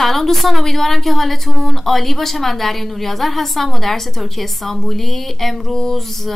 سلام دوستان امیدوارم که حالتون عالی باشه. من دریا نوریازر هستم مدرس ترکی استانبولی. امروز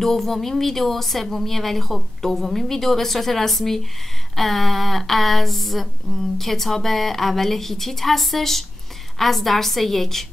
دومین ویدیو سومیه ولی خب دومین ویدیو به صورت رسمی از کتاب اول هیتیت هستش. از درس یک.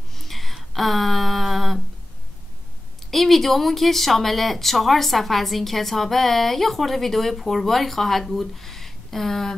این ویدیومون که شامل چهار صفحه از این کتابه یه خورده ویدیو پرباری خواهد بود.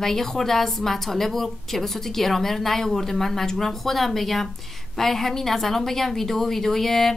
و یه خورده از مطالب رو که به صورت گرامر نیاورده من مجبورم خودم بگم. برای همین از الان بگم ویدیو ویدیوی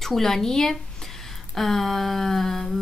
طولانیه.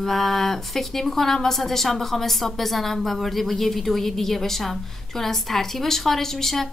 و فکر نمی کنم وسطش هم بخوام استاپ بزنم و وارد با یه ویدیوی دیگه بشم چون از ترتیبش خارج میشه.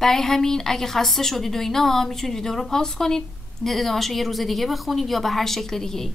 برای همین اگه خسته شدید و اینا می‌تونید ویدیو رو پاس کنید. ادامهش رو یه روز دیگه بخونید یا به هر شکل دیگه ای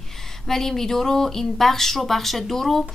ولی این ویدیو رو این بخش رو بخش دو رو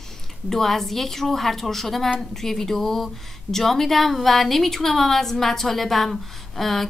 دو از یک رو هر طور شده من توی ویدیو جا میدم و نمی‌تونم هم از مطالبم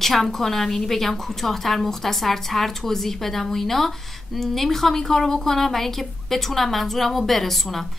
کم کنم. یعنی بگم کوتاهتر مختصرتر توضیح بدم و اینا. نمی‌خوام این کار رو بکنم برای اینکه بتونم منظورم رو برسونم.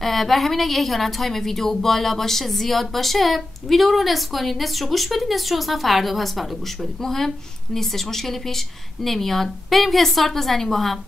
بر همین اگه احیانا تایم ویدیو بالا باشه زیاد باشه ویدیو رو نصف کنید. نصفشو گوش بدید نصفشو مثلا فردا پس فردا گوش بدید. مهم نیستش مشکلی پیش نمیاد. بریم که استارت بزنیم با هم.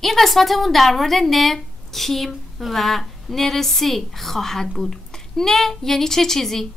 این قسمتمون در مورد ne kim و neresi خواهد بود. ne یعنی چه چیزی؟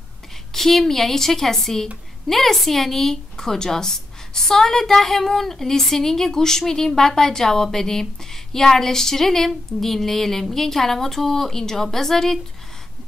kim یعنی چه کسی؟ neresi یعنی کجاست؟ سوال دهمون listening گوش میدیم بعد باید جواب بدیم. yerleştirelim dinleyelim این کلمات رو اینجا بذارید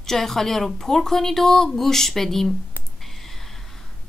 جای خالی رو پر کنید و گوش بدیم.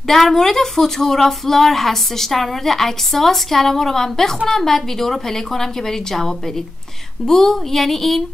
در مورد fotoğraflar هستش در مورد اکساس کلمه رو من بخونم بعد ویدیو رو play کنم که برید جواب بدید. بو یعنی این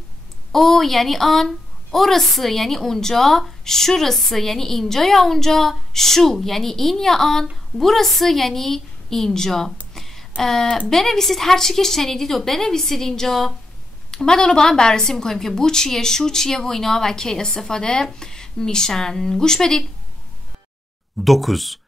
او یعنی آن اورس یعنی اونجا شورس یعنی اینجا یا اونجا شو یعنی این یا آن بورس یعنی اینجا. بنویسید هر چی که شنیدید و بنویسید اینجا. بعد حالا با هم بررسی می‌کنیم که بو چیه شو چیه و اینا و کی استفاده میشن. گوش بدید. 9.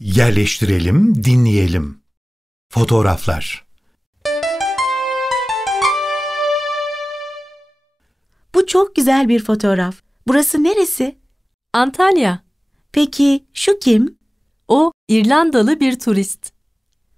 Yerleştirelim, dinleyelim. Fotoğraflar. Bu çok güzel bir fotoğraf. Burası neresi? Antalya. Peki şu kim? O İrlandalı bir turist.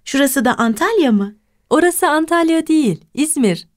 Şurası da Antalya mı? Orası Antalya değil, İzmir.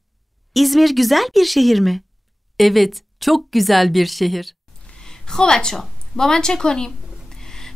İzmir güzel bir şehir mi? Evet, çok güzel bir şehir. خب بچه با من چه کنیم؟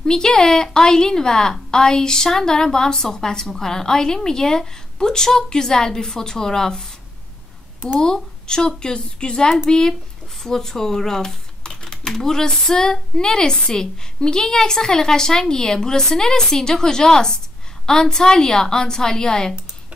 میگه آیلین و آیشن دارن با هم صحبت می‌کنن. آیلین میگه bu çok güzel bir fotoğraf bu çok güzel bir fotoğraf burası neresi میگه این عکس خیلی قشنگیه. burası neresi اینجا کجاست؟ آنتالیا. آنتالیاه.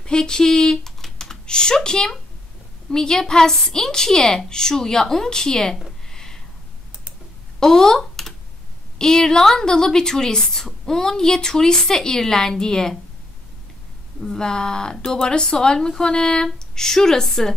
پکی شو کیم میگه پس این کیه؟ شو یا اون کیه؟ او ایرلاندlı bir turist اون یه توریست ایرلندیه و دوباره سوال می‌کنه شورası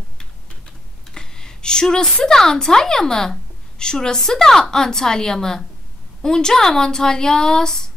شورası da Antalya mı? Şurası da Antalya mı? اونجا هم آنتالیاست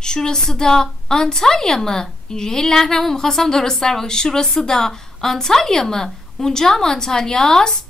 شورası da Antalya mı? اینجوری لحنمو می‌خواستم درست تر بگم شورası da Antalya mı? اونجا هم آنتالیاست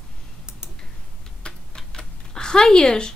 hayır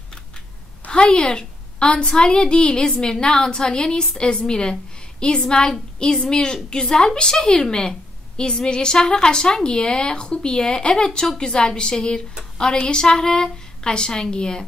Hayır. Antalya değil İzmir. Ne Antalya نیست İzmir'e. İzmir, İzmir güzel bir şehir mi? İzmir یه شهر قشنگیه خوبیه evet çok güzel bir şehir. آره یه شهر قشنگیه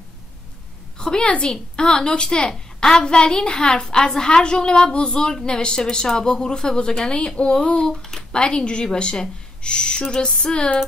خب این از این آها نکته اولین حرف از هر جمله باید بزرگ نوشته بشه با حروف بزرگ یعنی او باید اینجوری باشه شورسه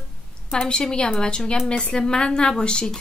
من همیشه میگم به بچه میگم مثل من نباشید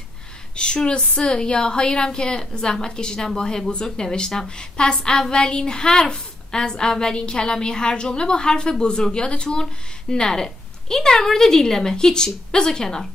شورسه یا هایرم که زحمت کشیدم با ه بزرگ نوشتم. پس اولین حرف از اولین کلمه هر جمله با حرف بزرگ یادتون نره. این در مورد دیلمه. هیچی. بذار کنار.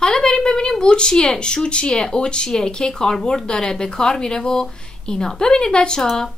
حالا بریم ببینیم بو چیه شو چیه او چیه کی کاربرد داره به کار میره و اینا. ببینید بچه ها.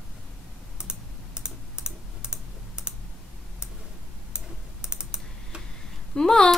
ما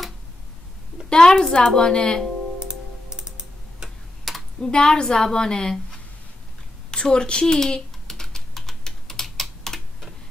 در زبان در زبان ترکی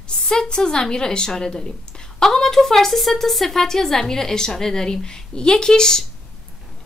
سه تا زمیر اشاره داریم. آقا ما تو فارسی سه تا صفت یا زمیر اشاره داریم. یکیش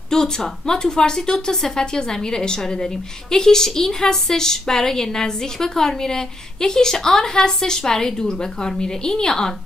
دوتا ما تو فارسی دوتا صفت یا زمیر اشاره داریم. یکیش این هستش برای نزدیک به کار میره. یکیش آن هستش برای دور به کار میره. این یا آن؟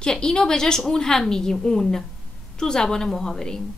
که اینو به جاش اون هم میگیم. اون. تو زبان محاوره این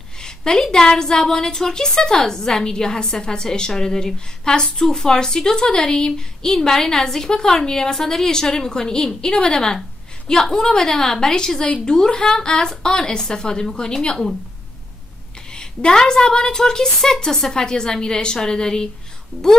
ولی در زبان ترکی سه تا زمیر یا هست صفت اشاره داریم. پس تو فارسی دوتا داریم. این برای نزدیک به کار میره. مثلا داری اشاره می‌کنی. این. اینو بده من. یا اونو بده من. برای چیزای دور هم از آن استفاده می‌کنیم یا اون. در زبان ترکی سه تا صفت یا زمیر اشاره داری. بو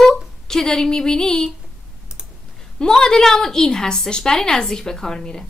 که داری می‌بینی معادل همون این هستش. برای نزدیک به کار میره.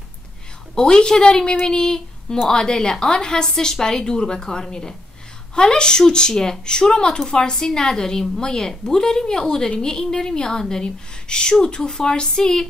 اویی که داری می‌بینی معادل آن هستش برای دور به کار میره. حالا شو چیه؟ شو رو ما تو فارسی نداریم. ما یه بو داریم یا او داریم یه این داریم یا آن داریم. شو تو فارسی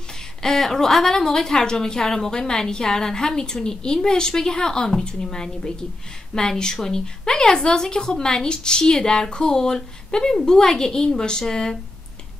رو اولا موقع ترجمه کردن موقع معنی کردن هم می‌تونی این بهش بگی هم آن می‌تونی معنی بگی معنیش کنی. ولی از لحاظ که خب معنیش چیه در کل؟ ببین بو اگه این باشه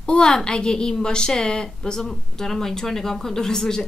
او هم اگه این باشه بازم دارم با اینطور نگاه می‌کنم درست باشه.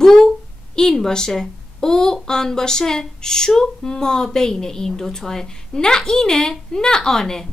بو این باشه. او آن باشه شو ما بین این دوتاه. نه اینه نه آنه.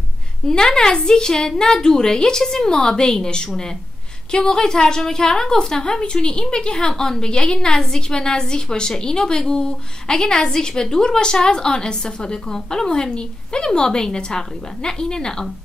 نه نزدیکه نه دوره. یه چیزی ما بینشونه. که موقع ترجمه کردن گفتم هم می‌تونی این بگی هم آن بگی. اگه نزدیک به نزدیک باشه اینو بگو. اگه نزدیک به دور باشه از آن استفاده کن. حالا مهم نی. ولی ما بینه تقریبا. نه اینه نه آن.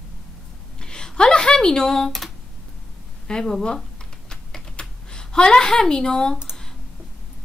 حالا همینو. ای بابا. حالا همینو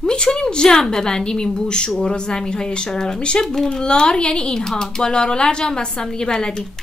می‌تونیم جمع ببندیم این بو شعور و زمیرهای اشاره رو. میشه بونلار یعنی اینها. با لار و لر جمع بستم دیگه بلدیم.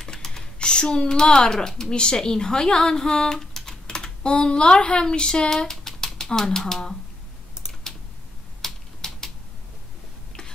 شونلار میشه اینها یا آنها؟ اونلار هم میشه آنها.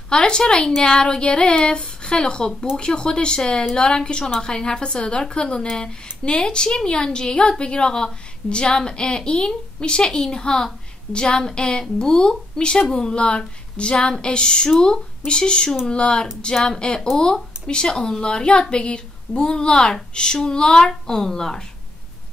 حالا چرا این نه رو گرفت؟ خیلی خوب بو که خودشه. لارم که چون آخرین حرف صدادار کلونه. نه چیه میانجیه؟ یاد بگیر آقا. جمع این میشه اینها. جمع بو میشه بونلار. جمع شو میشه شونلار. جمع او میشه اونلار. یاد بگیر. بونلار شونلار اونلار.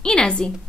این از این.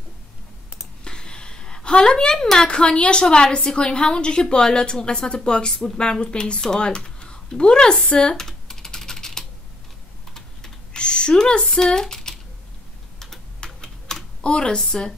حالا بیایم مکانیاش رو بررسی کنیم. همونجا که بالا تو قسمت باکس بود مربوط به این سوال. burası şurası orası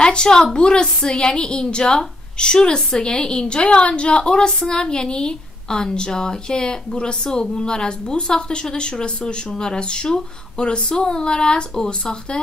بچه ها burası یعنی اینجا şurası یعنی اینجا یا آنجا؟ orası هم یعنی آنجا که burası و bunlar از بو ساخته شده شورası و شونlar از شو orası و onlar از او ساخته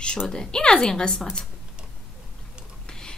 شده. این از این قسمت.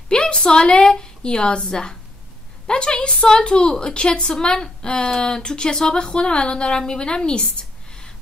بیایم سوال 11 بچه این سال تو کت من تو کتاب خودم الان دارم می‌بینم نیست.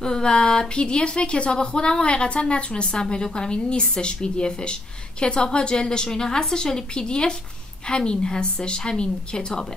و پی دی اف کتاب خودم رو حقیقتا نتونستم پیدا کنم. این نیستش پی دی افش کتاب ها جلدش و اینا هستش ولی پی دی اف همین هستش همین کتابه.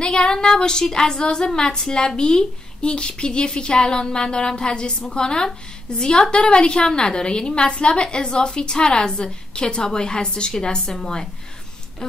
نگران نباشید از لحاظ مطلبی این پی دی افی که الان من دارم تدریس می‌کنم زیاد داره ولی کم نداره. یعنی مطلب اضافی تر از کتابایی هستش که دست ماست.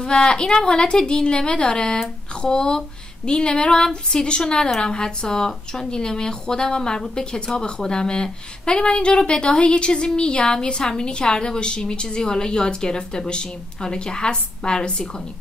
و اینم حالت دینلمه داره. خب؟ دینلمه رو هم سیدیشو ندارم حتی چون دینلمه خودم هم مربوط به کتاب خودمه ولی من اینجا رو بداهه یه چیزی میگم یه تمرینی کرده باشیم یه چیزی حالا یاد گرفته باشیم حالا که هست بررسی کنیم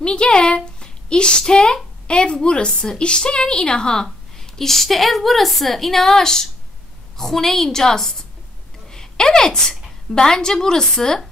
میگه ایشته ev burası. İşte yani اینها. İşte ev burası. اینهاش. خونه اینجاست. Evet. Bence burası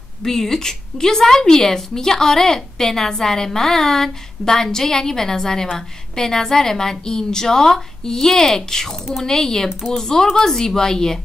güzel bir ev. میگه آره به نظر من bence یعنی به نظر من. به نظر من اینجا یک خونه بزرگ و زیباییه.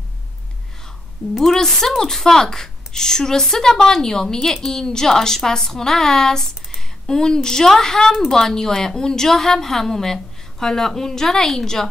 burası mutfak şurası da banyo میگه اینجا آشپزخونه است اونجا هم بانیوه اونجا هم همومه. حالا اونجا نه اینجا.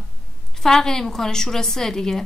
فرقی نمی‌کنه شورسه دیگه.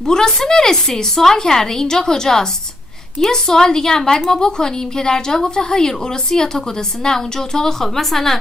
بوراسه نرسی سوال کرده. اینجا کجاست؟ یه سوال دیگه هم باید ما بکنیم که در جواب گفته هایر اوراسی یا تا کداسه نه اونجا اتاق خواب. مثلا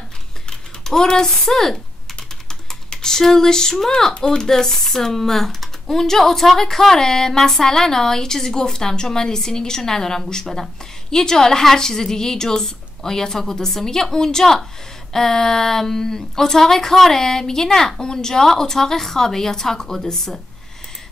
اورası çalışma odası اونجا اتاق کاره. مثلا یه چیزی گفتم چون من لیسینینگشو ندارم گوش بدم. یه جا هر چیز دیگه جز یاتاک اودسه میگه اونجا اتاق کاره. میگه نه اونجا اتاق خوابه یاتاک اودسه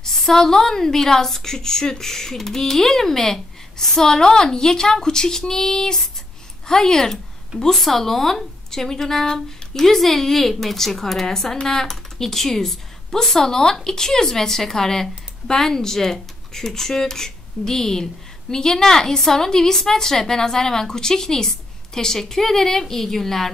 سالن بیراز küçük değil mi? سالن یکم کوچیک نیست هایر بو سالن چه می‌دونم 150 metre kare اصلا نه 200 bu salon 200 metre kare bence küçük değil. میگه نه این سالن 200 متره به نظر من کوچیک نیست تشکر ederim. Iyi günler.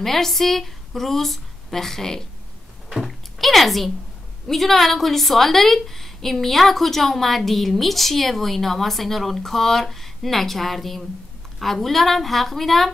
مرسی روز بخیر این از این می‌دونم الان کلی سوال دارید این میه کجا اومد دیل می چیه و اینا. ما اصلا اینا رو کار نکردیم. قبول دارم حق میدم.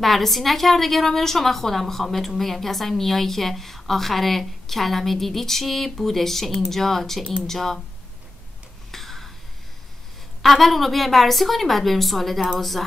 بررسی نکرده گرامرش رو من خودم می‌خوام بهتون بگم که اصلا میایی که آخر کلمه دیدی چی بودش چه اینجا چه اینجا. اول اون رو بیایم بررسی کنیم بعد بریم سوال دوازده.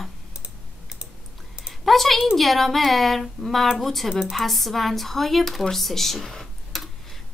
بچه این گرامر مربوطه به پسوندهای پرسشی.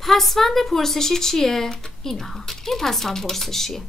پسوند پرسشی چیه؟ اینها این پسوند پرسشیه.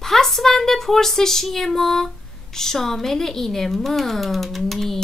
پسوند پرسشی ما شامل اینه. م می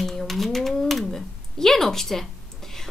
موم یه نکته.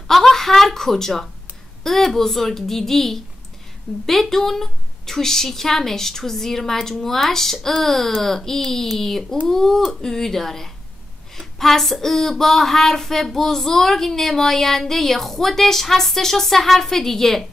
آقا هر کجا ا بزرگ دیدی بدون تو شیکمش تو زیر مجموعش ا ای او او داره. پس ا با حرف بزرگ نماینده خودش هستش و سه حرف دیگه.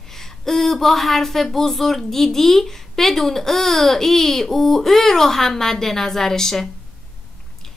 ا با حرف بزرگ دیدی بدون ا ای او او رو هم مد نظرشه.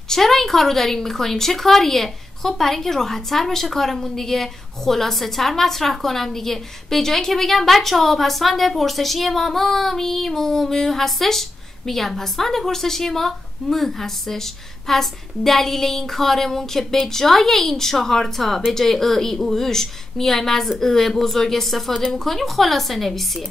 چرا این کار رو داریم می‌کنیم؟ چه کاریه؟ خب برای اینکه راحت تر بشه کارمون دیگه خلاصه تر مطرح کنم دیگه. به جای اینکه بگم بچه ها پسفند پرسشی ما ما می مو مو هستش میگم پسفند پرسشی ما م هستش. پس دلیل این کارمون که به جای این چهار تا به جای ا ای او اوش میایم از ا بزرگ استفاده می‌کنیم خلاصه نویسیه.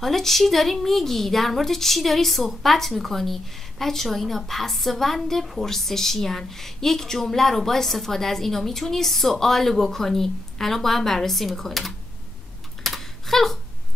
حالا چی داری میگی؟ در مورد چی داری صحبت می‌کنی؟ بچه ها اینا پسوند پرسشی هن. یک جمله رو با استفاده از اینا می‌تونی سوال بکنی. الان با هم بررسی می‌کنیم. خیلی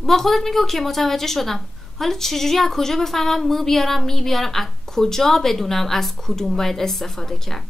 با خودت میگه اوکی متوجه شدم. حالا چجوری از کجا بفهمم مو بیارم می بیارم؟ از کجا بدونم از کدوم باید استفاده کرد؟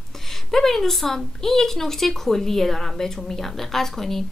ببینید دوستان این یک نکته کلیه دارم بهتون میگم. دقت کنین.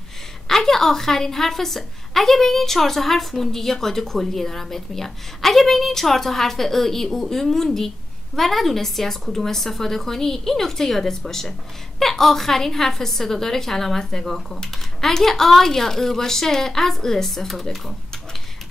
اگه آخرین حرف س... اگه بین این چهار تا حرف موندی یه قاعده کلیه دارم بهت میگم. اگه بین این چهار تا حرف ا ای او او موندی و ندونستی از کدوم استفاده کنی این نکته یادت باشه. به آخرین حرف صدادار کلمت نگاه کن. اگه آ یا او باشه از او استفاده کن.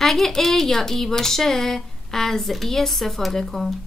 اگه ا یا ای باشه از ای استفاده کن.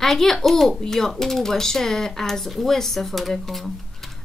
اگه او یا او باشه از او استفاده کن.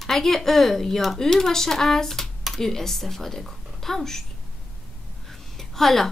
اگه ا یا او باشه از او استفاده کن. تموم شد. حالا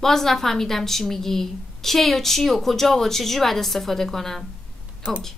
باز نفهمیدم چی میگی. کی و چی و کجا و چجوری باید استفاده کنم. اوکی.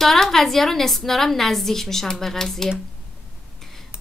دارم قضیه رو نسب دارم نزدیک میشم به قضیه.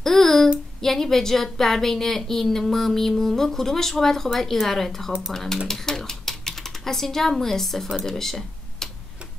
ا یعنی به جد بر بین این م می مو کدومش خوبه خب باید رو انتخاب کنم دیگه. خیلی خوب. پس اینجا هم مو استفاده بشه.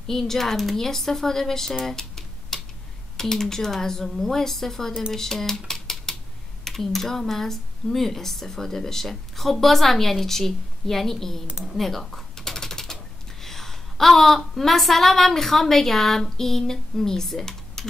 اینجا هم می استفاده بشه. اینجا از مو استفاده بشه. اینجا هم از مو استفاده بشه. خب بازم یعنی چی؟ یعنی این. نگاه کن. آقا مثلا من می‌خوام بگم این میزه.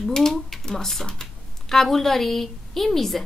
بو ماسا. قبول داری؟ این میزه.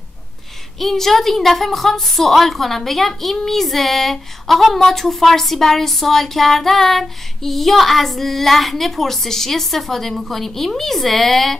اینجا این دفعه می‌خوام سوال کنم. بگم این میزه؟ آقا ما تو فارسی برای سوال کردن یا از لحن پرسشی استفاده می‌کنیم؟ این میزه؟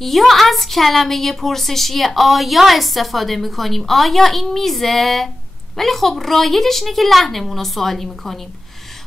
یا از کلمه پرسشی آیا استفاده می‌کنیم؟ آیا این میزه؟ ولی خب رایجش اینه که لحنمون رو سوالی می‌کنیم.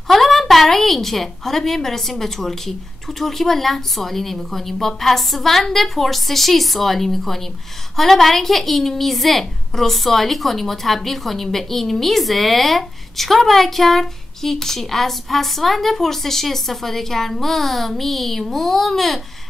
حالا من برای اینکه حالا بیایم برسیم به ترکی. تو ترکی با لحن سوالی نمی کنیم با پسوند پرسشی سوالی می کنیم حالا برای اینکه این میزه رو سوالی کنیم و تبدیل کنیم به این میزه چیکار باید کرد؟ هیچی. از پسوند پرسشی استفاده کرد. م می موم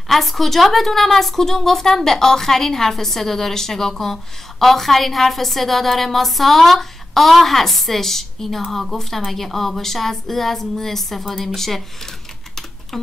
از کجا بدونم؟ از کدوم؟ گفتم به آخرین حرف صدا دارش نگاه کن. آخرین حرف صدا داره ماسا. آ هستش. اینها گفتم اگه آ باشه از ا از م استفاده میشه.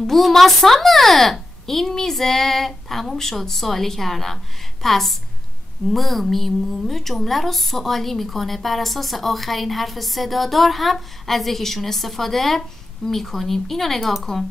بو ماسامه این میزه. تموم شد. سوالی کردم. پس م می مو جمله رو سوالی می‌کنه. بر اساس آخرین حرف صدادار هم از یکیشون استفاده می‌کنیم. اینو نگاه کن.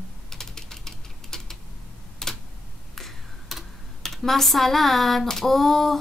مثلا او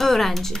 öğrenci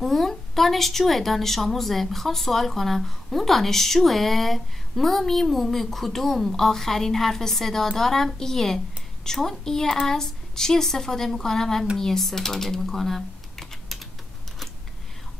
اون دانشجوه دانش آموزه. می‌خوام سوال کنم. اون دانشجوه؟ ممی مومی کدوم؟ آخرین حرف صدا دارم ایه. چون ایه از چی استفاده می‌کنم؟ من می استفاده می‌کنم.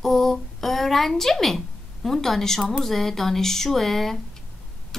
او رنجیمه. اون دانش آموزه دانشجوه.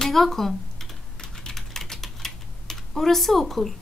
نگاه کن. اورسه اوکول.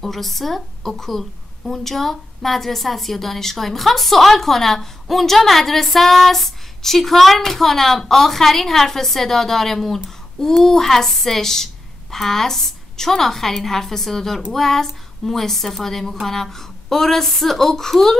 اورسه اوکول. اونجا مدرسه است یا دانشگاهی؟ می‌خوام سوال کنم. اونجا مدرسه است؟ چی کار می‌کنم؟ آخرین حرف صدا دارمون او هستش. پس چون آخرین حرف صدا دار او از مو استفاده می‌کنم. اورس اوکول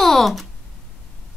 مو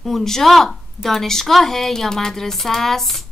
اونجا دانشگاهه یا مدرسه است؟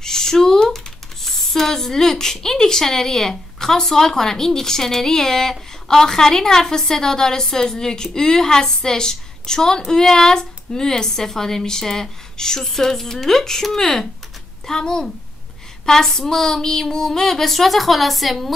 شو سوزلوک. این دیکشنریه. می‌خوام سوال کنم. این دیکشنریه؟ آخرین حرف صدا داره سوزلوک او هستش. چون او از مو استفاده میشه. شو سوزلوک مو. تموم. پس م می مو مو. به صورت خلاصه م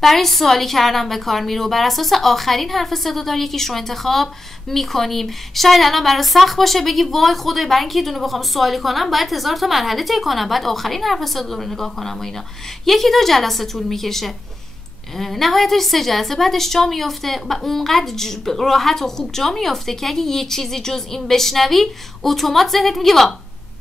برای سوالی کردن به کار میره و بر اساس آخرین حرف صدا دار یکیش رو انتخاب می‌کنیم. شاید الان برای سخت باشه بگی وای خدای برای اینکه دونه بخوام سوالی کنم باید هزار تا مرحله طی کنم بعد آخرین حرف صدا رو نگاه کنم و اینا. یکی دو جلسه طول می‌کشه. نهایتش سه جلسه. بعدش جا میفته و اونقدر راحت و خوب جا میفته که اگه یه چیزی جز این بشنوی اتومات ذهنت میگه وا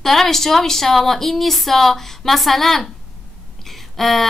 دارم اشتباه میشنوم اما این نیستا. مثلا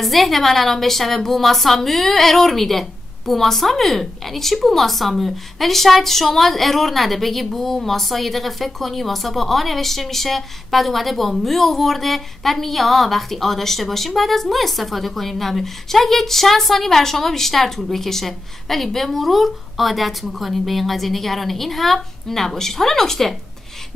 ذهن من الان بشنوه بوماسامو ارور میده. بوماسامو یعنی چی بوماسامو ولی شاید شما ارور نده. بگی بو ماسا یه دقیقه فکر کنی ماسا با آ نوشته میشه بعد اومده با مو آورده بعد میگه آ وقتی آ داشته باشیم بعد از مو استفاده کنیم نمو شاید یه چند ثانی بر شما بیشتر طول بکشه. ولی به مرور عادت می‌کنید به این قضیه. نگران این هم نباشید. حالا نکته.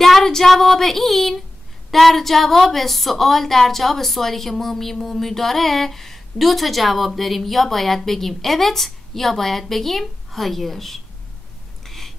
در جواب این در جواب سوال در جواب سوالی که مومی مومی داره دو تا جواب داریم. یا باید بگیم اوت یا باید بگیم هایر.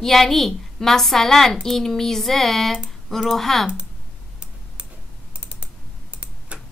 یعنی مثلا این میزه رو هم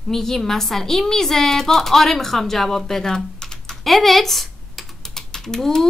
میگیم مثلا. این میزه با آره می‌خوام جواب بدم. اوت بو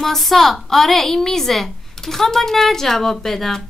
ماسا آره این میزه. می‌خوام با نه جواب بدم.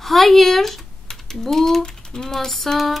هایر بو ماسا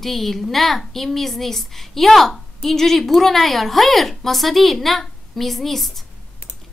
دیل نه این میز نیست. یا اینجوری بو رو نیار. هایر ماسا دیل نه میز نیست.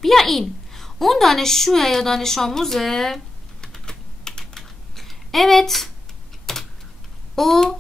بیا این. اون دانشجوه یا دانش آموزه؟ Evet او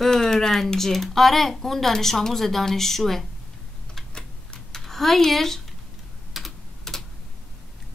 öğrenci آره اون دانش آموز دانشجوه. Hayır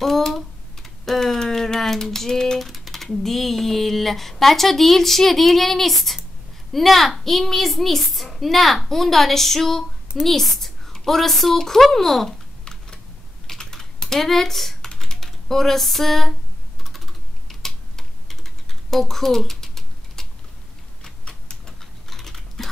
او öğrenci دیل. بچه دیل چیه؟ دیل یعنی نیست. نه این میز نیست. نه اون دانشجو نیست. okul mu? Evet orası okul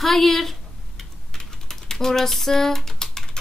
Hayır orası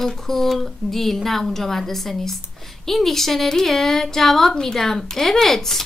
okul değil نه اونجا مدرسه نیست. این دیکشنریه؟ جواب میدم. evet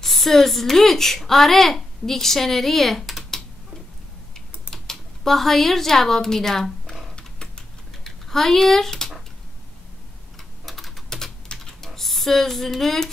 Sözlük آره. دیکشنریه. با هایر جواب میدم. هایر sözlük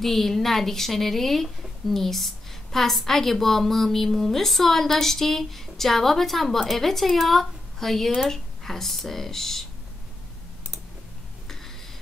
دیل. نه دیکشنری نیست. پس اگه با ممی مومی سوال داشتی جوابت هم با اوت یا هایر هستش.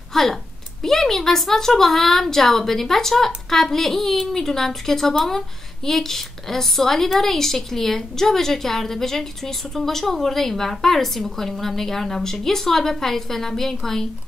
حالا بیایم این قسمت رو با هم جواب بدیم. بچه قبل این می‌دونم تو کتابامون یک سوالی داره این شکلیه. جا به جا کرده به جای که تو این ستون باشه آورده این ور. بررسی می‌کنیم اونم نگران نباشید یه سوال بپرید فعلا بیاین پایین.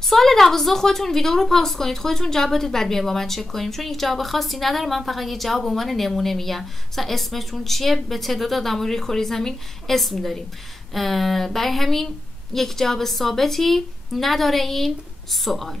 سوال دوازده خودتون ویدیو رو پاس کنید. خودتون جواب بدید بعد بیاین با من چک کنیم. چون یک جواب خاصی نداره من فقط یه جواب به عنوان نمونه میگم. مثلا اسمتون چیه؟ به تعداد آدم روی کره زمین اسم داریم. برای همین یک جواب ثابتی نداره این سوال.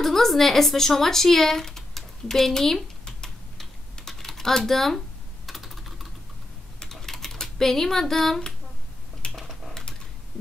adınız ne? اسم شما چیه؟ Benim adım Benim adım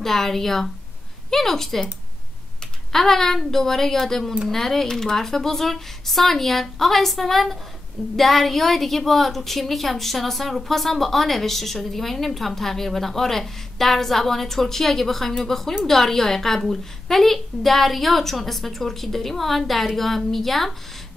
دریا یه نکته اولا دوباره یادمون نره این با بزرگ ثانیا آقا اسم من دریا دیگه با رو کیملیک هم شناسان رو پاس هم با آ نوشته شده دیگه من اینو نمی‌تونم تغییر بدم آره در زبان ترکی اگه بخوایم اینو بخونیم دریاه قبول ولی دریا چون اسم ترکی داریم و من دریا هم میگم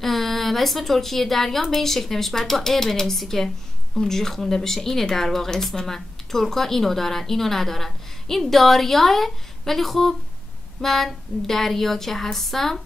و اسم ترکی دریا به این شکل نمیشه بعد با ا بنویسی که اونجوری خونده بشه. اینه در واقع اسم من. ترکا اینو دارن اینو ندارن. این داریاه ولی خب من دریا که هستم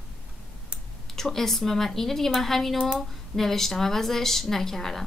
چون اسم من اینه دیگه من همینو نوشتم. عوضش نکردم.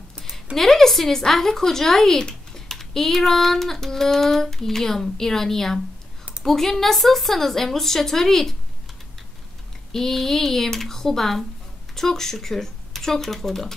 نرلسینیز اهل کجایید ایران لیم ایرانیم. bugün nasılsınız امروز چطورید؟ İyiyim خوبم. Çok şükür çok خدا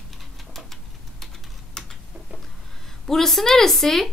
Burası neresi?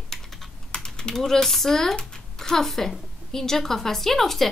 Burası kafe. اینجا کافه است. یه نکته.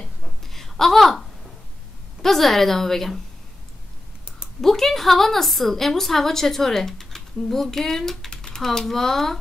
آقا بذار ادامه بگم. Bugün hava nasıl? امروز hava چطوره؟ Bugün hava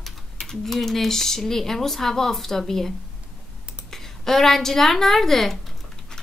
güneşli. امروز hava آفتابیه. Öğrenciler nerede?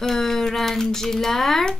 Öğrenciler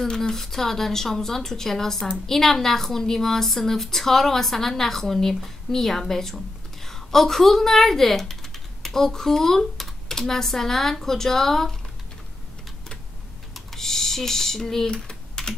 sınıfta دانش آموزان تو کلاسن. اینم نخوندیم ها تا رو مثلا نخوندیم. میگم بهتون. okul nerede okul مثلا کجا؟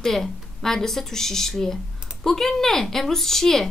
ده مدرسه تو شیشلیه. bugün ne امروز چیه؟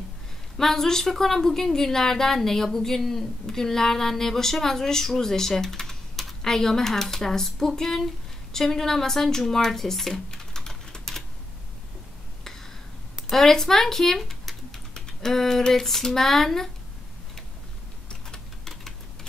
منظورش فکر کنم bugün günlerden نه یا bugün günlerden نه باشه منظورش روزشه. ایام هفته است. bugün چه می‌دونم مثلا cumartesi Öğretmen kim? Öğretmen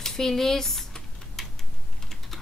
Filiz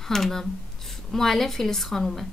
Hanım. Muallim Filiz خانومه.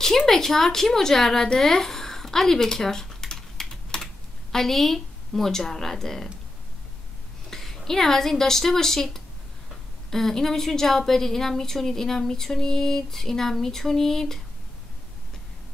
kim bekar kim مجرده؟ علی bekar علی مجرده. اینم از این داشته باشید. اینو می‌تونید جواب بدید. اینم می‌تونید اینم می‌تونید اینم می‌تونید.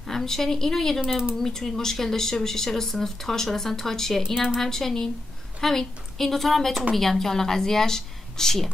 همچنین اینو یه دونه می‌تونید مشکل داشته باشید چرا صنف تا شد؟ اصلا تا چیه؟ اینم همچنین. همین. این دوتا هم بهتون میگم که حالا قضیهش چیه.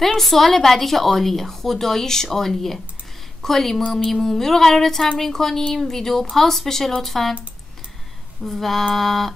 بریم سوال بعدی که عالیه. خداییش عالیه. کلی مومی مومی رو قرار تمرین کنیم. ویدیو پاس بشه لطفا. و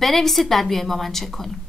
بنویسید بعد بیاین با من چک کنیم.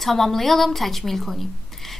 tamamlayalım تکمیل کنیم.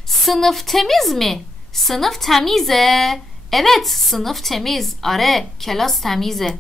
سنف تمیز می سنف تمیزه. Evet sınıf temiz. Are kelas temize.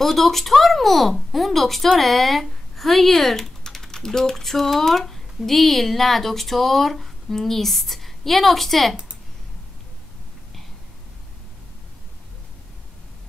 O doktor mu? Un doktore. Hayır. Doktor değil. Ne doktor nist. Ye nokte.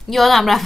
یادم رفت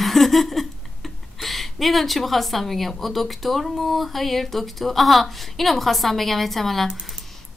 نمی‌دونم چی می‌خواستم بگم او دکتر مو هایر دکتر آها اینو می‌خواستم بگم احتمالا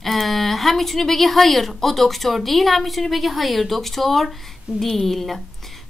هم می‌تونی بگی هایر او دکتر دیل هم می‌تونی بگی هایر دکتر دیل.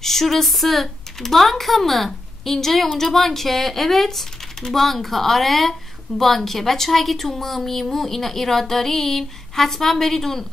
شورسه بانک mı? اینجا یا اونجا بانکه؟ evet بانک. آره بانکه. بچه اگه تو مو میمو اینا ایراد دارین حتما برید اون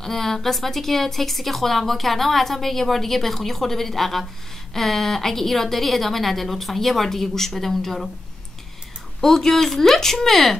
قسمتی که تکسی که خودم وا کردم و حتما برید یه بار دیگه بخونی خورده برید عقب. اگه ایراد داری ادامه نده لطفا. یه بار دیگه گوش بده اونجا رو. او gözlük mü?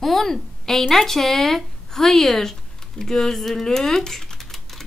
اون عینکه؟ Hayır, gözlük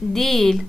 değil.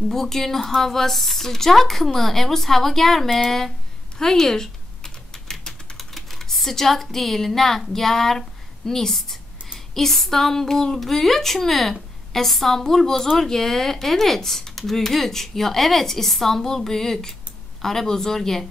Bugün hava sıcak mı? Emruz hava germe. Hayır. Sıcak değil. Ne? Germ nist. İstanbul büyük mü? İstanbul bozorge. Evet. Büyük. Ya evet İstanbul büyük. Ara bozorge.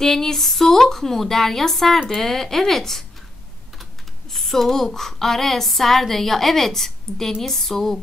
Deniz soğuk mu? Derya serde. Evet. سوک. آره سرده. یا اوت دنیز سوک.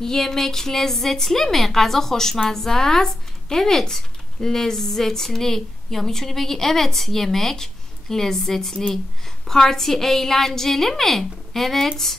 یمک لذتلی می غذا خوشمزه است. evet lezzetli یا می‌تونی بگی evet yemek lezzetli parti eğlenceli mi evet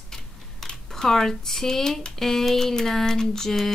parti eğlenceli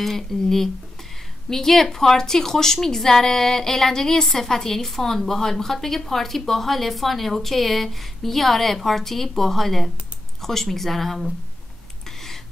میگه پارتی خوش میگذره eğlenceli یه صفتی یعنی fun باحال می‌خواد بگه پارتی باحاله fun ه okay ه میگه آره پارتی باحاله خوش میگذره همون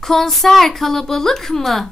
konser kalabalık mı?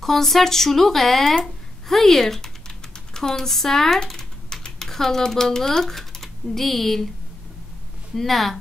Konser şuluğe? Hayır. Konser kalabalık değil. Ne?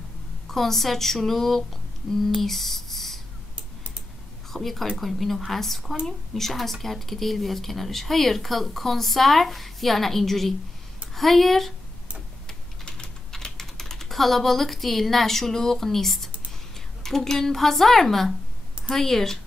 Konser şuluk nist. خب یه کاری کنیم اینو حذف کنیم. میشه حذف کرد که دیل بیاد کنارش. هایر کنسر یا نه اینجوری. هایر kalabalık değil. نه شلوغ نیست. bugün pazar mı hayır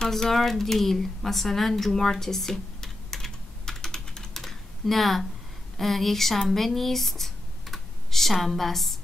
pazar değil. مثلا cumartesi نه یک شنبه نیست. شنبه است.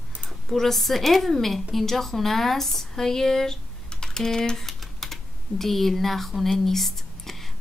burası ev mi اینجا خونه است. Hayır ev دیل نخونه نیست.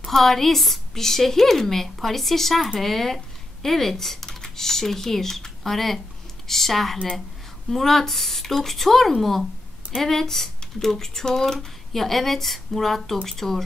پاریس بیشهیرمه پاریس یه شهره. اوت شهیر. آره شهره. مراد دکتر مو. اوت دکتر یا اوت مراد دکتر.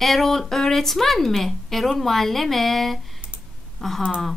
ارول ارتمن مه ارول معلمه. آها.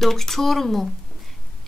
دکتر مو.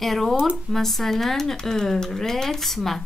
ارول مثلا ارتمن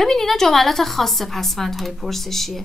ببین اینا جملات خاص پسوندهای پرسشیه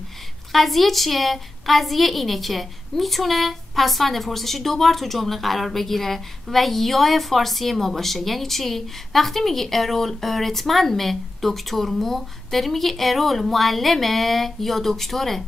قضیه چیه؟ قضیه اینه که می‌تونه پسفند پرسشی دو بار تو جمله قرار بگیره و یا فارسی ما باشه یعنی چی؟ وقتی میگی ارول ارتمن مه دکتر مو داری میگی ارول معلمه یا دکتره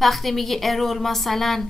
وقتی میگی ارول مثلا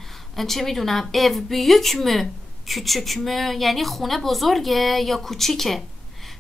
چه می‌دونم او بیوک مو küçük مو یعنی خونه بزرگه یا کوچیکه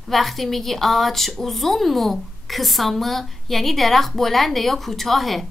وقتی میگی آچ اوزون مو کسامه یعنی درخت بلنده یا کوتاهه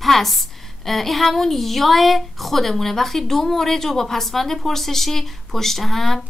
پس این همون یا خودمونه وقتی دو مورد رو با پسوند پرسشی puşta هم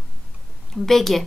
بگه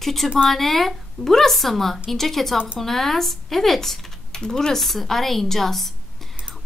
kütüphane burası mı? اینجا کتابخونه است. Evet. Burası. آره اینجاست.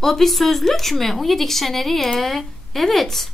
O bir sözlük mü? اون یه دیکشنریه. Evet.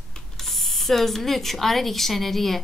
Sözlük. آره دیکشنریه.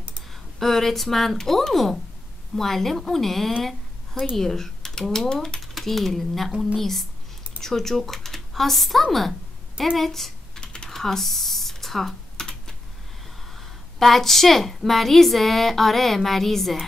Öğretmen mu? Muallim o ne? Hayır. O değil. Ne o نیست. Çocuk hasta mı? Evet. Hasta. بچه مریضه آره مریضه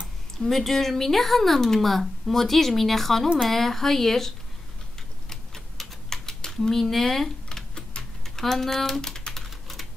مدیر مینه hanım mı مدیر مینه خانومه hayır مینه hanım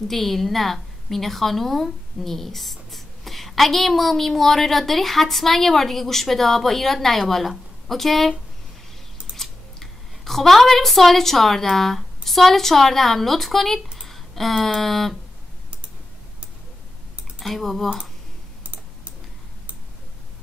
değil نه مینه خانوم نیست اگه این مو میموها رو ایراد داری حتما یه بار دیگه گوش بده با ایراد نیا بالا اوکی؟ خب اما بریم سوال 14 سوال 14 هم لطف کنید. ای بابا.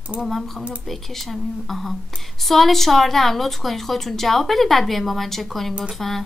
بابا من می‌خوام اینو بکشم. آها. سوال 14 هم لطف کنید. خودتون جواب بدید بعد بیایم با من چک کنیم لطفا.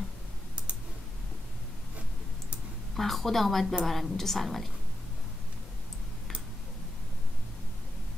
من خودم اومد ببرم اینجا. سلام علیکم.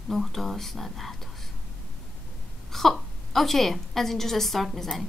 نه تاست نه اوکی از اینجا استارت می‌زنیم.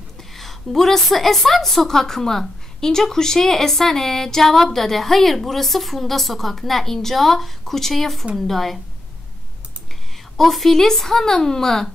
بورسه اسن سوکاک ما اینجا کوچه اسنه. جواب داده. Hayır burası Funda Sokak. نه اینجا کوچه فونداه. O Filiz Hanım mı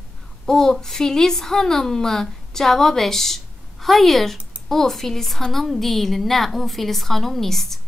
O Filiz Hanım mı جوابش. Hayır o Filiz Hanım değil. نه اون فیلیز خانم نیست.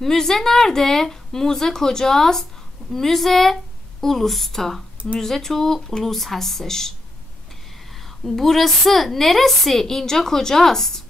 Müze nerede. موزه کجاست؟ Müze Ulus'ta. موزه تو اولوس هستش. Burası neresi? اینجا کجاست؟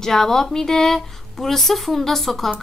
جواب میده burası Funda sokak.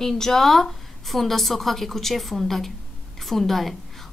اینجا Funda sokak کوچه فوندا فونداه.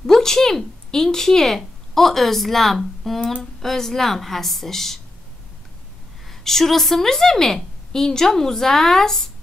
Bu kim? این کیه؟ O Özlem. اون Özlem هستش. Şurası müze mi? اینجا موزه است.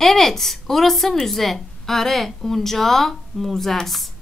Evet, orası müze. آره, اونجا موزه است.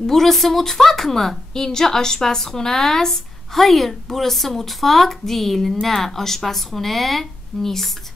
Burası mutfak mı? اینجا آشپزخونه است. hayır burası mutfak değil. نه آشپزخونه نیست.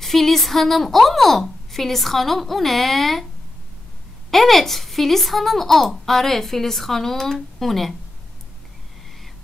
Filiz hanım o mu? Hanım اونه? Evet Filiz hanım o. آره Filiz hanım اونه.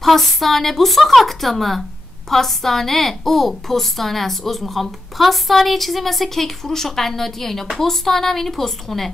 Pastane bu sokakta mı? پاستانه او پستانه است عذر می‌خوام پاستانه یه چیزی مثل کیک فروش و قنادی و اینا پستانه هم یعنی پستخونه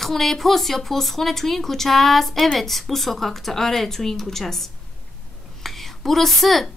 خونه پست یا پست خونه تو این کوچه است؟ Evet bu sokakta. آره تو این کوچه است. Burası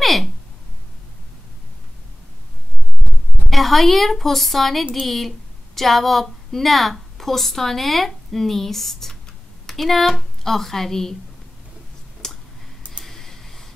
mi e hayır postane değil. جواب نه پستانه نیست. اینم آخری.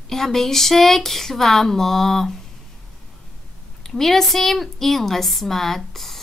این هم به این شکل و ما می‌رسیم این قسمت.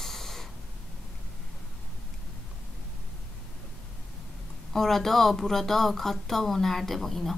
اورادا برادا کاتا و نرده و اینا.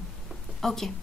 اوکی.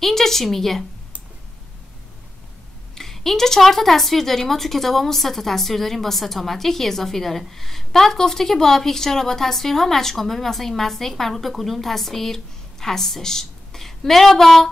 اینجا چی میگه؟ اینجا چهار تا تصویر داریم. ما تو کتابمون سه تا تصویر داریم با سه تا متن. یکی اضافی داره. بعد گفته که با پیکچر را با تصویرها مچ کن. ببین مثلا این متن یک مربوط به کدوم تصویر هستش. مرابا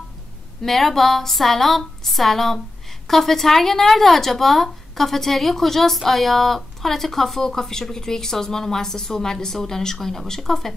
مرابا سلام. سلام. کافتریا نرده عجبا کافتریا کجاست آیا؟ حالت کافه و کافی شپی که توی یک سازمان و مؤسسه و مدرسه و دانشگاهی نباشه کافه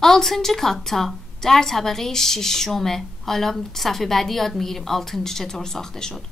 آلتنجی کاتا در طبقه ششمه حالا صفحه بعدی یاد می‌گیریم آلتنجی چطور ساخته şod.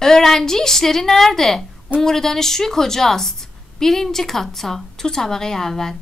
Öğrenci işleri nerede? امور دانشجوی کجاست؟ birinci katta تو طبقه اول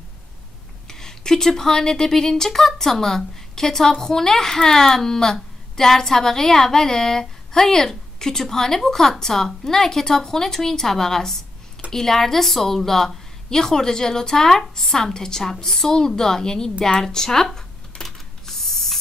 kütüphanede birinci katta mı? کتابخونه هم در طبقه اوله؟ hayır kütüphane bu katta نه کتابخونه تو این طبقه است ایلرده solda یه خورده جلوتر سمت چپ solda یعنی در چپ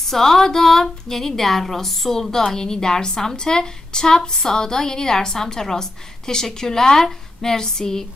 سادا یعنی در راست سولدا یعنی در سمت چپ سادا یعنی در سمت راست تشکلر مرسی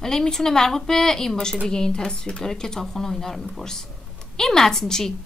حالا می‌تونه مربوط به این باشه دیگه این تصویر داره کتابخونه و اینا رو میپرس این متن چی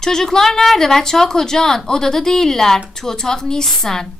Çocuklar nerede? بچه ها کجان؟ odada değiller. تو اتاق نیستن.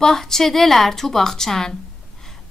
bahçedeler. تو باغچن.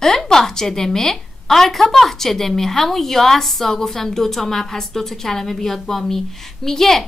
Ön bahçede mi؟ arka bahçede mi؟ همون یا هستا گفتم دوتا مپ هست دوتا کلمه بیاد با می میگه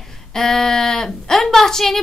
ön bahçe یعنی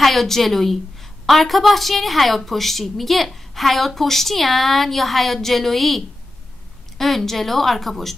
حیات جلویی arka bahçe یعنی حیات پشتی میگه حیات پشتی یا حیات جلویی ön جلو arka پشت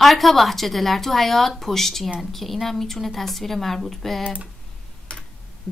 arka bahçedeler تو حیات پشتی که اینم می‌تونه تصویر مربوط به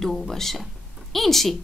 دو باشه این چی؟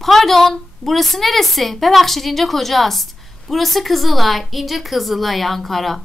پاردون burası neresi؟ ببخشید اینجا کجاست؟ Burası Kızılay اینجا Kızılay Ankara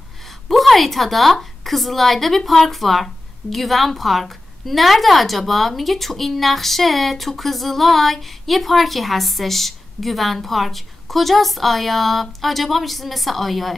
bu haritada Kızılay'da bir park var Güven Park nerede acaba میگه تو این نقشه تو Kızılay یه پارکی هستش Güven Park کجاست آیا acaba bir چیزی مثل آیاه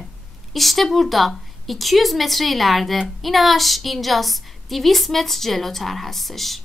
işte burada 200 metre ileride اینش اینجاست 200 متر جلوتر هستش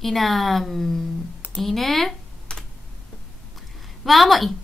اینم اینه و اما این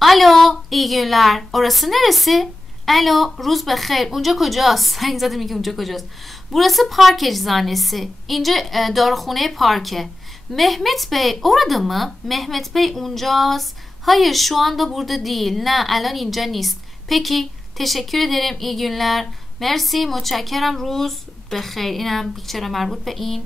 الو iyi günler orası neresi الو روز بخیر اونجا کجاست این زده میگه اونجا کجاست burası park eczanesi اینجا داروخونه پارکه Mehmet Bey orada mı? Mehmet Bey اونجاست. Hayır şu anda burada değil. Ne الان اینجا نیست. Peki teşekkür ederim. iyi günler. مرسی متشکرم روز بخیر اینم پیکچر مربوط به این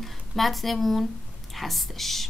متنمون هستش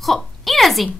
خب این از این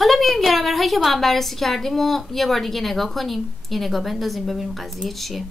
حالا بیایم گرامر هایی که با هم بررسی کردیم و یه بار دیگه نگاه کنیم. یه نگاه بندازیم ببینیم قضیه چیه.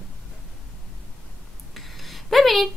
ببینید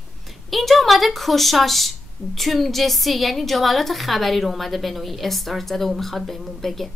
اینجا اومده کشاش تümcesi یعنی جملات خبری رو اومده به نوعی استارت زده و می‌خواد بهمون بگه.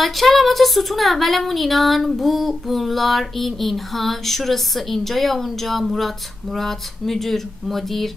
کلمات ستون اولمون اینان بو بونلار این اینها شورس اینجا یا اونجا مرات مرات مدیر مدیر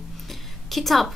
کتاب.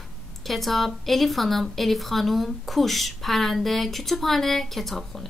کتاب الیف خانم الیف خانوم کوش پرنده کتابخانه کتابخونه.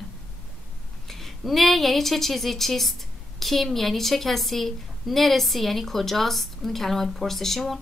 نه یعنی چه چیزی چیست کیم یعنی چه کسی نرسی یعنی کجاست این کلمات پرسشیمون.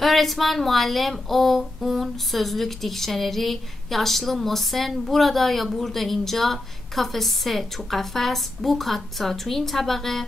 Öğretmen, muallim, o, un, sözlük, dikşeneri, yaşlı mosen, burada ya burada inca, kafese tu kafes, bu katta tu این طبقه,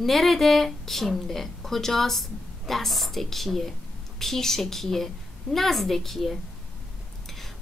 nerede, kimde, kocast, دست کیه؟ پیش کیه؟ نزد کیه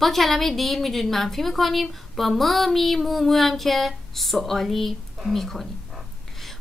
با کلمه دیل می‌دونید منفی می‌کنیم با ما می مو مو هم که سوالی می‌کنیم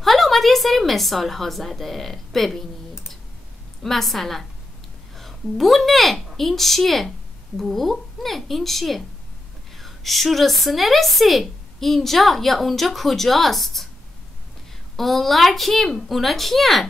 حالا اومده یه سری مثال ها زده ببینید مثلا Bu ne? این چیه؟ Bu ne? این چیه؟ Şurası neresi? اینجا یا اونجا کجاست؟ Onlar kim? Ona kiyen?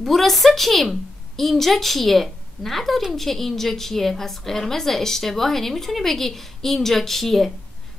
Burası kim? اینجا کیه؟ نداریم که اینجا کیه. پس قرمز اشتباهه. نمی‌تونی بگی اینجا کیه.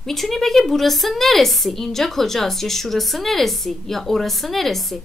می‌تونی بگی burası neresi اینجا کجاست؟ یا şurası neresi یا orası neresi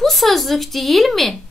bu sözlük değil mi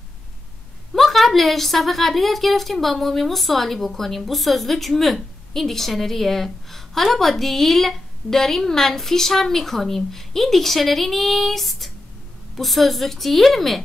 ما قبلش صفحه قبلی یاد گرفتیم با مومیمو سوالی بکنیم. بو سözlük مو این دیکشنریه. حالا با دیل داریم منفیش هم می‌کنیم. این دیکشنری نیست. bu sözlük değil mi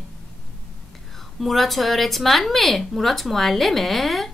Murat öğretmen mi Murat معلمه.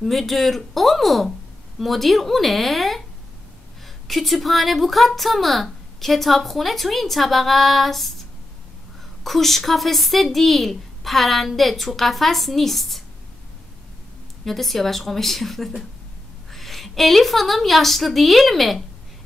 müdür o mu مدیر اونه. kütüphane bu katta mı کتابخونه تو این طبقه است. کوشکافسته دیل. پرنده تو قفس نیست. یاد سیاوش قمشی الیف خانم yaşlı değil mi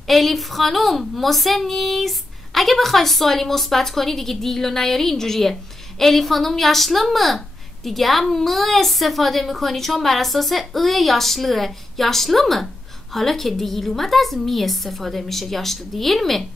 الیف خانم مسن نیست. اگه بخوای سوالی مثبت کنی دیگه دیل و نیاری اینجوریه. الیف خانم yaşlı mı دیگه م استفاده می‌کنی چون بر اساس ای یاشلوه یاشلو mı حالا که دیل اومد از می استفاده میشه یاشlı değil mi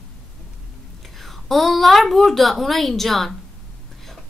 onlar burada ona اینجان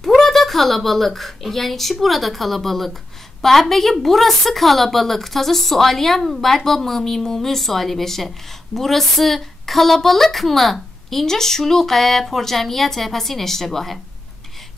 Burada kalabalık. یعنی چی burada kalabalık؟ باید بگه burası kalabalık. تازه سوالی هم باید با ممی مومی سوالی بشه. burası kalabalık mı؟ اینجا شلوغه پرجمعیته پس این اشتباهه.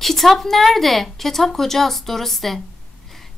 کتاب nerede؟ کتاب کجاست؟ درسته.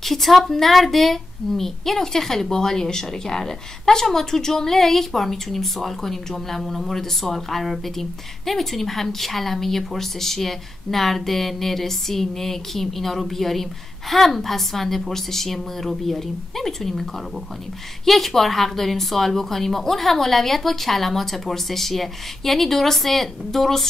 کتاب نرده می. یه نکته خیلی باحالی اشاره کرده. بچه ما تو جمله یک بار می‌تونیم سوال کنیم جملمون رو مورد سوال قرار بدیم. نمی‌تونیم هم کلمه پرسشی نرده نرسی نه کیم اینا رو بیاریم هم پسوند پرسشی م رو بیاریم. نمی‌تونیم این کار رو بکنیم. یک بار حق داریم سوال بکنیم و اون هم اولویت با کلمات پرسشیه. یعنی درست درست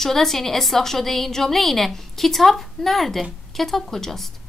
شده یعنی اصلاح شده این جمله اینه. کتاب نرده. کتاب کجاست؟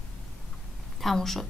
تموم شد.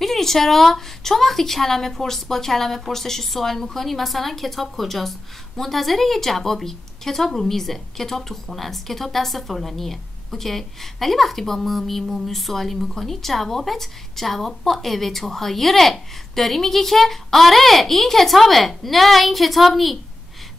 می‌دونی چرا؟ چون وقتی کلمه پرس با کلمه پرسشی سوال می‌کنی مثلا کتاب کجاست؟ منتظر یه جوابی. کتاب رو میزه. کتاب تو خونه است. کتاب دست فلانیه. اوکی؟ ولی وقتی با ممی مومی سوالی می‌کنی جوابت جواب با اوتو هایره داری میگی که آره این کتابه. نه این کتاب نی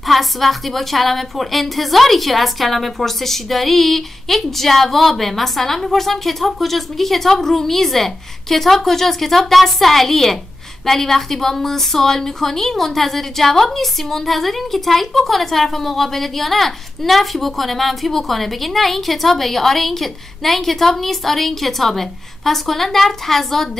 پس وقتی با کلمه پر انتظاری که از کلمه پرسشی داری یک جوابه. مثلا می‌پرسم کتاب کجاست؟ میگی کتاب رومیزه. کتاب کجاست؟ کتاب دست علیه. ولی وقتی با من سوال می‌کنی منتظر جواب نیستی. منتظر اینی که تایید بکنه طرف مقابل یا نه. نفی بکنه منفی بکنه. بگه نه این کتابه. یا آره این نه این کتاب نیست. آره این کتابه. پس کلا در تضاد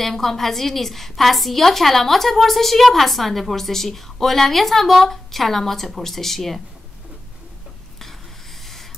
امکان پذیر نیست. پس یا کلمات پرسشی یا پسوند پرسشی. اولویت هم با کلمات پرسشیه.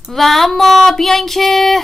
و اما بیاین که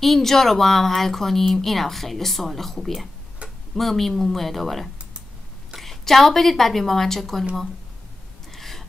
اینجا رو با هم حل کنیم. اینم خیلی سوال خوبیه. ممی موموه دوباره جواب بدید بعد بیم با من چک کنیم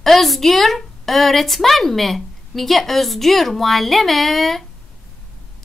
Özgür öğretmen mi? میگه Özgür معلمه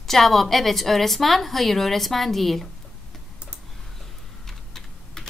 جواب evet öğretmen hayır öğretmen değil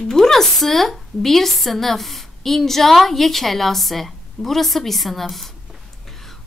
Burası bir sınıf اینجا یک کلاسه Burası bir sınıf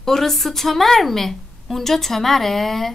Orası tömer mi? اونجا tömere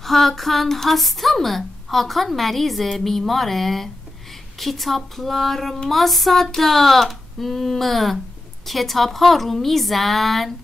Hakan hasta mı? هاکان مریضه بیماره. کتابلار ماسادا م کتاب ها رو میزن.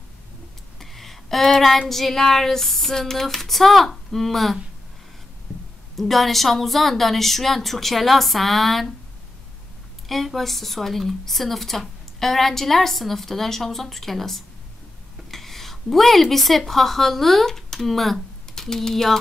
ارنجیلر سنفتا م دانش آموزان دانشجویان تو کلاسن. اه باید سوالی نی. سنفتا. ارنجیلر سنفتا دانش آموزان تو کلاس. بو البیسه پاهالی م یا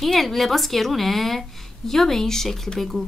این لباس گرونه؟ یا به این شکل بگو.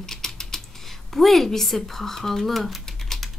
بو البیس پاهاله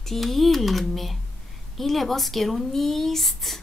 دیل این لباس گرون نیست.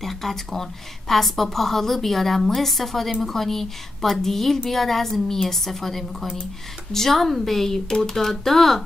دقت کن. پس با پاهاله بیاد از مو استفاده می‌کنی؟ با دیل بیاد از می استفاده می‌کنی. جان بی اودادا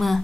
م.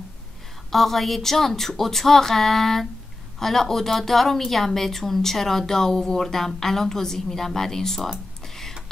آقای جان تو اتاقن. حالا اودادا رو میگم بهتون چرا دا آوردم. الان توضیح میدم بعد این سوال.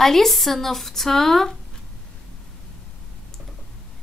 Ali sınıfta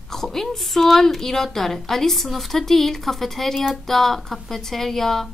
خب این سوال ایراد داره. علی سنفته دیل کافتریا دا کافتریا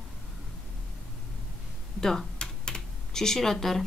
دا. چیش ایراد داره؟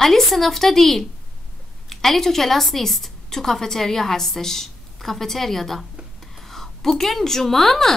علی سنفته دیل. علی تو کلاس نیست. تو کافتریا هستش. کافتریا دا. بگن جمعه ما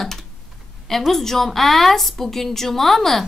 امروز جمعه است. بگن جمعه ما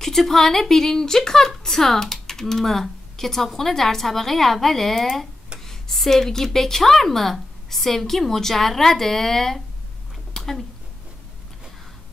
کتبانه برینجی کتا م. کتابخونه در طبقه اوله. سوگی بکار م. سوگی مجرده. همین.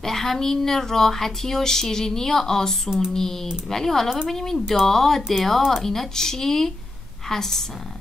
به همین راحتی و شیرینی و آسونی. ولی حالا ببینیم این دا دیا اینا چی هستن؟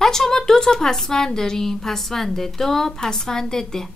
بچه ما دو تا پسوند داریم. پسوند دا پسوند ده.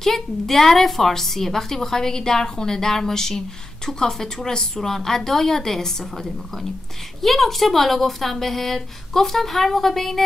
که در فارسیه. وقتی بخوای بگی در خونه در ماشین تو کافه تو رستوران. ادا یا ده استفاده می‌کنیم یه نکته بالا گفتم بهت. گفتم هر موقع بین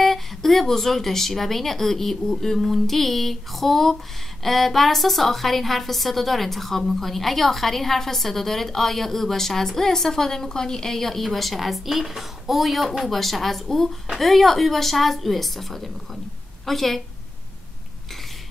ا بزرگ داشتی و بین ا ای او او موندی خب بر اساس آخرین حرف صدادار انتخاب می‌کنی. اگه آخرین حرف صدادارت آ یا او باشه از ا استفاده می‌کنی ا یا ای باشه از ای او یا او باشه از او ا یا او باشه از او استفاده می‌کنی. اوکی.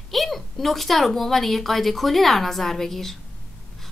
این نکته رو به عنوان یک قاعده کلی در نظر بگیر.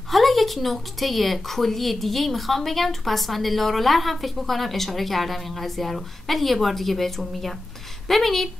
حالا یک نکته کلی دیگه ای می‌خوام بگم. تو پسوند لارولر هم فکر می‌کنم اشاره کردم این قضیه رو ولی یه بار دیگه بهتون میگم. ببینید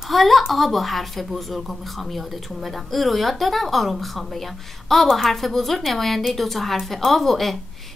حالا آ با حرف بزرگ رو می‌خوام یادتون بدم. ای رو یاد دادم آ رو می‌خوام بگم. آ با حرف بزرگ نماینده دوتا حرف آ و ا.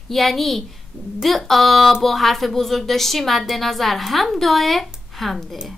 یعنی د آ با حرف بزرگ داشتی مد نظر هم داه هم ده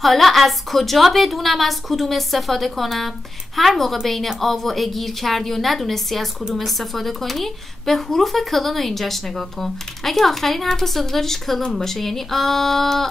حالا از کجا بدونم از کدوم استفاده کنم؟ هر موقع بین آ و ا گیر کردی و ندونستی از کدوم استفاده کنی به حروف کلون رو اینجاش نگاه کن. اگه آخرین حرف صدادارش کلون باشه یعنی آ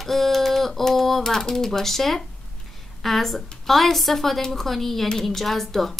او و او باشه از آ استفاده می‌کنی یعنی اینجا از دا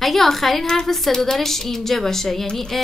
اگه آخرین حرف صدادارش اینجا باشه یعنی ا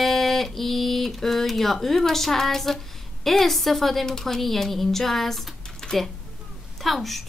ای او یا او باشه از ا استفاده می‌کنی یعنی اینجا از ده تموم شد.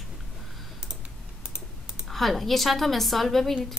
حالا یه چند تا مثال ببینید.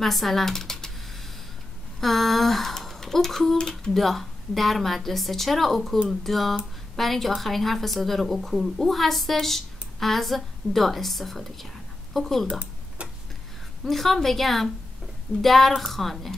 مثلا okulda در مدرسه. چرا okulda؟ برای اینکه آخرین حرف صدادار okul u هستش از da استفاده کردم. okulda. می‌خوام بگم در خانه.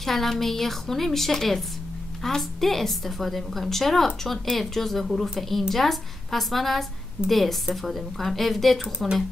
کلمه خونه میشه ev از de استفاده می‌کنیم. چرا؟ چون ev جزو حروف اینجاست پس من از de استفاده می‌کنم. evde تو خونه.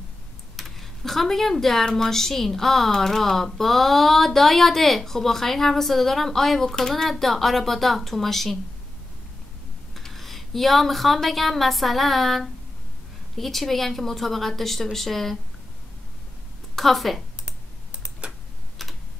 می‌خوام بگم در ماشین. آرا با دا یاده خب آخرین حرف صدا دارم. آی و کلون دا. آرا با دا تو ماشین. یا می‌خوام بگم مثلا دیگه چی بگم که مطابقت داشته باشه؟ کافه.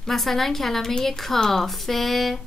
مثلا کلمه کافه.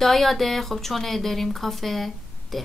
دا یاده خب چون داریم کافه ده.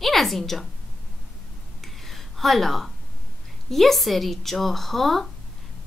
این از اینجا. حالا یه سری جاها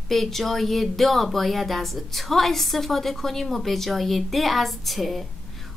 به جای دا باید از تا استفاده کنیم و به جای د از ت.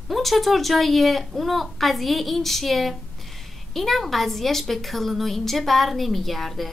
اون چطور جاییه؟ اونو قضیه این چیه؟ اینم قضیهش به کلن و اینجا بر نمیگرده.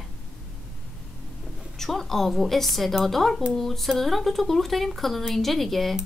چون آ و صدادار بود صدادار هم دو تا گروه داریم کلن و اینجا دیگه.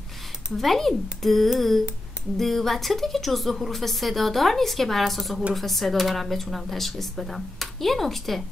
ولی د د و ت دیگه جزو حروف صدادار نیست که بر اساس حروف صدادارم بتونم تشخیص بدم. یه نکته.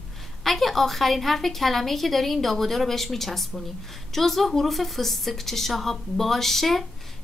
اگه آخرین حرف کلمه‌ای که داری این داوده رو بهش میچسبونی. جزو حروف فستکچشه ها باشه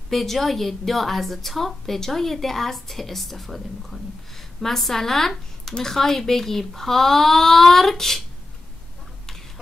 به جای دا از تا به جای د از ت استفاده می‌کنیم مثلا می‌خوای بگی پارک.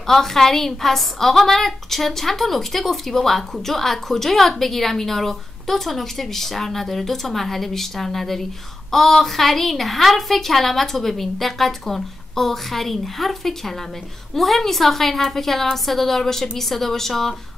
آخرین پس آقا من چند تا نکته گفتی بابا؟ از کجا از کجا یاد بگیرم اینا رو؟ دو تا نکته بیشتر نداره دو تا مرحله بیشتر نداری. آخرین حرف کلمه تو ببین دقت کن. آخرین حرف کلمه. مهم نیست آخرین حرف کلمه صدا دار باشه بی صدا باشه.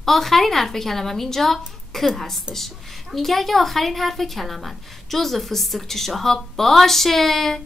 آخرین حرف کلمه اینجا که هستش. میگه اگه آخرین حرف کلمه جز فستق ها باشه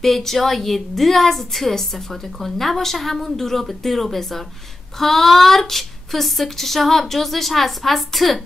به جای د از ت استفاده کن. نباشه همون دو رو, رو بذار. پارک فستق ها جزش هست. پس ت.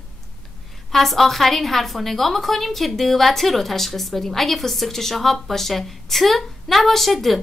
پس آخرین حرف رو نگاه می‌کنیم که د و ت رو تشخیص بدیم. اگه فستق شهاب باشه ت نباشه د.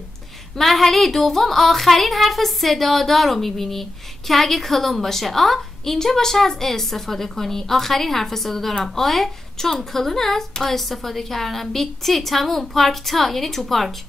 مرحله دوم آخرین حرف صدادار رو می‌بینی. که اگه کلون باشه آ اینجا باشه از ا استفاده کنی. آخرین حرف صدادارم آ چون کلون از آ استفاده کردم. بیتی تموم پارک تا یعنی تو پارک.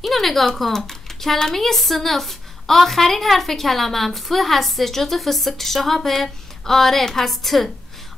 اینو نگاه کن. کلمه سنف آخرین حرف کلمم. ف هستش جز فستق شهابه آره پس ت.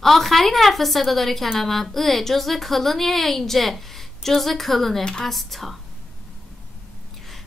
آخرین حرف صدا داره کلمم. ا جزء کلونه یا اینجا جزء کلونه. پس تا.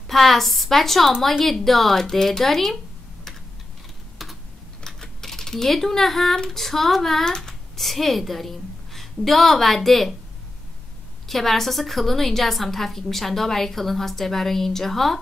پس بچه ما یه داده داریم. یه دونه هم تا و ت داریم. دا و د که بر اساس کلون و اینجا از هم تفکیک میشن. دا برای کلون هاسته برای اینجاها.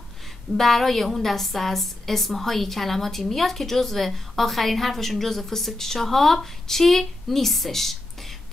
برای اون دسته از اسمهایی کلماتی میاد که جزو آخرین حرفشون جزو فسق چهاب چی؟ نیستش.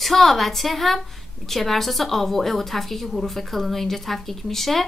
تا و ته هم که بر اساس ا و تفکیک حروف کلون و اینجا تفکیک میشه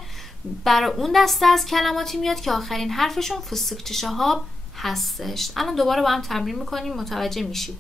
برای اون دسته از کلماتی میاد که آخرین حرفشون فسکچ شهاب هستش. الان دوباره با هم تمرین می‌کنیم متوجه میشید.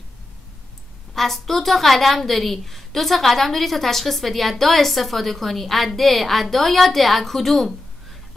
پس دو تا قدم داری. دو تا قدم داری تا تشخیص بدی. از دا استفاده کنی. از ده از دا یا ده؟ از کدوم؟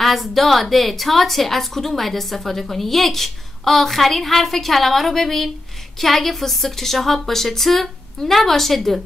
از دا ده تا ت از کدوم باید استفاده کنی؟ یک. آخرین حرف کلمه رو ببین که اگه فسکچ شهاب باشه ت نباشه د.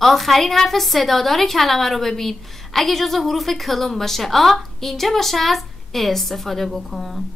آخرین حرف صدادار کلمه رو ببین. اگه جز حروف کلم باشه آ اینجا باشه از ا استفاده بکن.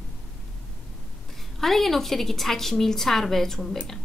حالا یه نکته دیگه تکمیل تر بهتون بگم.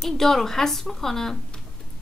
این دا رو حذف می‌کنم.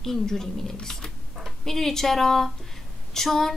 اینجوری می نویسم می‌دونی چرا؟ چون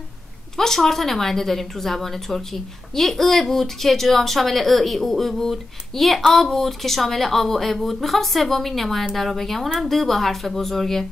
ما چهار تا نماینده داریم تو زبان ترکی. یه ا بود که شامل ا ای او, او بود. یه آ بود که شامل آ و ا بود. می‌خوام سومین نماینده رو بگم. اونم د با حرف بزرگه.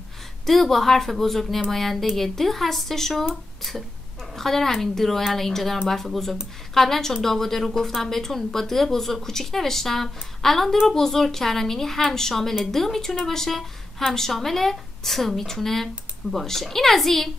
د با حرف بزرگ نماینده د هستش و ت. خاطر همین د رو الان اینجا دارم با حرف بزرگ. قبلا چون داوده رو گفتم بهتون با د بزرگ کوچیک نوشتم. الان د رو بزرگ کردم. یعنی هم شامل د می‌تونه باشه هم شامل ت می‌تونه باشه. این از این.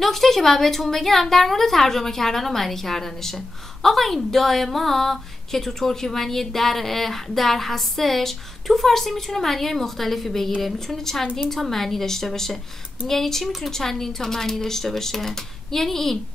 نکته که باید بهتون بگم در مورد ترجمه کردن و معنی کردنشه. آقا این دائما که تو ترکی معنی در در هستش تو فارسی می‌تونه معنی های مختلفی بگیره. می‌تونه چندین تا معنی داشته باشه. یعنی چی می‌تونه چندین تا معنی داشته باشه؟ یعنی این.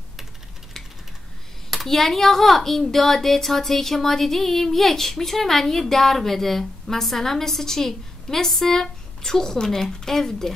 یعنی آقا این داده تاتی که ما دیدیم یک می‌تونه معنی در بده. مثلا مثل چی؟ مثل تو خونه evde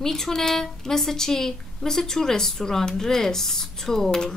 می‌تونه مثل چی؟ مثل تو رستوران رستوران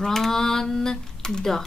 دا.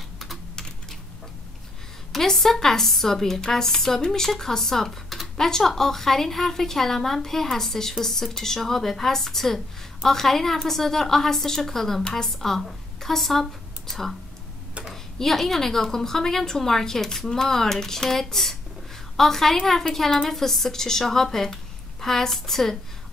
مثل قصابی. قصابی میشه کاساب. بچه آخرین حرف کلمه پ هستش. فسک شهابه پس ت. آخرین حرف صدار آ هستش و کلم. پس آ. کاساب تا. یا اینو نگاه کن. می‌خوام بگم تو مارکت. مارکت. آخرین حرف کلمه فسک شهابه پس ت.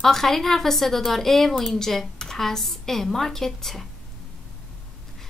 آخرین حرف صدادار ا و اینجا پس ا مارکت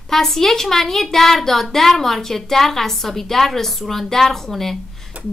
پس یک معنی در داد در مارکت در قصابی در رستوران در خونه.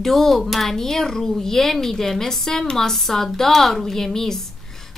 دو معنی رویه میده مثل ماسادا روی میز.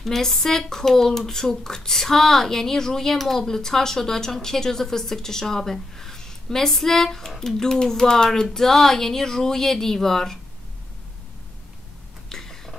مثل کلتوکتا یعنی روی مبل تا شده چون که جز فستک شهابه. مثل دوواردا یعنی روی دیوار.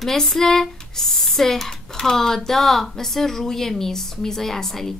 مثل سهپادا مثل روی میز میزای اصلی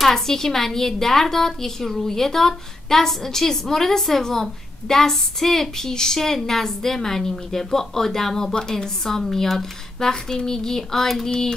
پس یکی معنی در داد یکی رویه داد. دست چیز مورد سوم دسته پیشه نزده معنی میده. با آدما با انسان میاد. وقتی میگی علی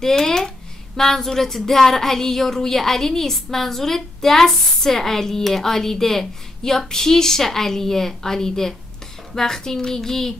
ده منظورت در علی یا روی علی نیست. منظور دست علیه آلیده یا پیش علیه آلیده وقتی میگی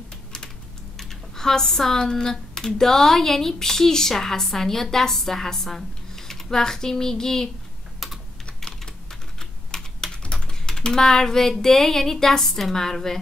حسن دا یعنی پیش حسن یا دست حسن. وقتی میگی مروه ده یعنی دست مروه.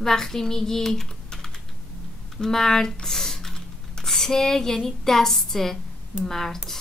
وقتی میگی مرد ت یعنی دست مرد.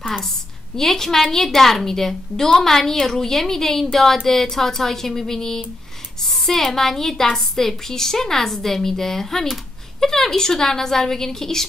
پس یک معنی در میده. دو معنی رویه میده این داده تا تایی که می‌بینی. سه معنی دسته پیشه نزده میده. همین. یه دونم ایشو در نظر بگیرید که ایش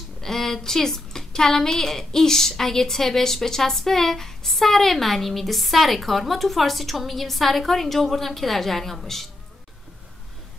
چیز کلمه ایش اگه تبش بچسبه سر معنی میده سر کار. ما تو فارسی چون میگیم سر کار اینجا آوردم که در جریان باشید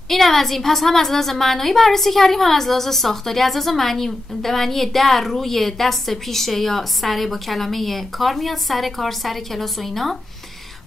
اینم از این. پس هم از لحاظ معنایی بررسی کردیم هم از لحاظ ساختاری. از لحاظ معنی معنی در روی دست پیشه یا سر با کلمه کار میاد سر کار سر کلاس و اینا.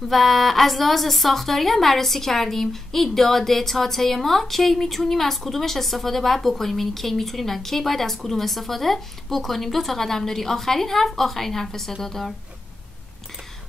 و از لحاظ ساختاری هم بررسی کردیم. این داده تاته ما کی می‌تونیم از کدومش استفاده باید بکنیم؟ یعنی کی می‌تونیم نه کی باید از کدوم استفاده بکنیم؟ دو تا قدم داری. آخرین حرف آخرین حرف صدا دار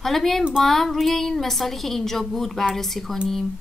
حالا بیایم با هم روی این مثالی که اینجا بود بررسی کنیم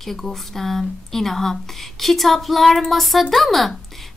که گفتم اینها. کتابlar masada mı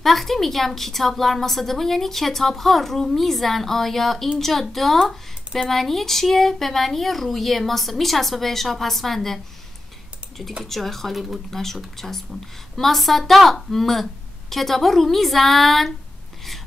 وقتی میگم کتابlar masada یعنی کتاب ها رو میزن آیا اینجا دا به معنی چیه؟ به معنی روی ماس... میچسبه بهش پسونده. اینجا دیگه جای خالی بود نشد چسبون. ماسادا م کتابا رو میزن.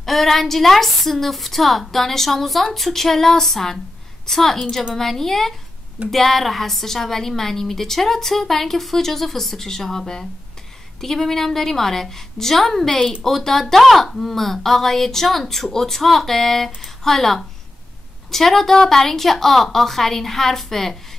öğrenciler sınıfta دانش آموزان تو کلاسن. تا اینجا به معنی در هستش. اولین معنی میده. چرا تو؟ برای اینکه ف جزو فستک شهابه. دیگه ببینم داریم. آره. جان بی اودادام آقای جان تو اتاقه. حالا چرا دا؟ برای اینکه آ آخرین حرف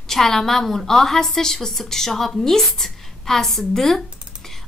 کلممون آ هستش شهاب نیست. پس د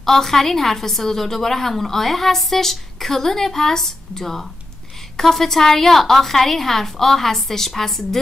آخرین حرف صدا دار دوباره همون آه هستش. کلونه پس دا. کافتریا آخرین حرف آ هستش پس د.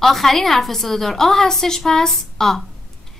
آخرین حرف صدا دار آ هستش پس آ.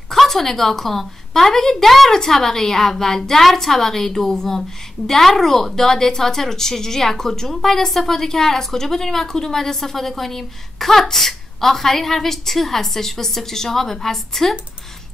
کاتو نگاه کن. باید بگی در طبقه اول در طبقه دوم. در رو داده تاته رو چجوری از کجون باید استفاده کرد؟ از کجا بدونیم از کدوم باید استفاده کنیم؟ کات! آخرین حرفش ت هستش. فستکتشه ها به پس ت.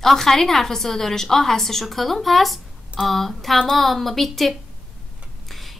آخرین حرف صدا دارش آ هستش و کلون پس آ. تمام. بیتی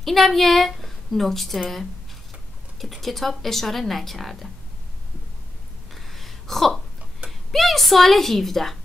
اینم یه نکته که تو کتاب اشاره نکرده. خب بیاین سوال 17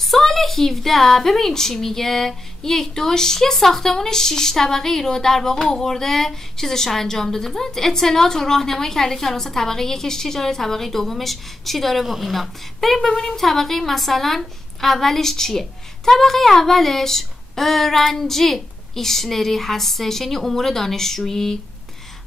سوال 17 ببین چی میگه. یک دوش یه ساختمون 6 طبقه ای رو در واقع آورده چیزش انجام داده. اطلاعات و راهنمایی کرده که مثلا طبقه یکش چی داره طبقه دومش چی داره و اینا. بریم ببینیم طبقه مثلا اولش çiye طبقه اولش öğrenci işleri hastش یعنی امور دانشجویی.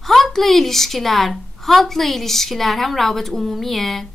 Halkla ilişkiler halkla ilişkiler هم روابط عمومیه.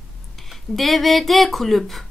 DVD kulüp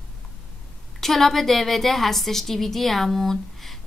کلاب DVD هستش دیویدی همون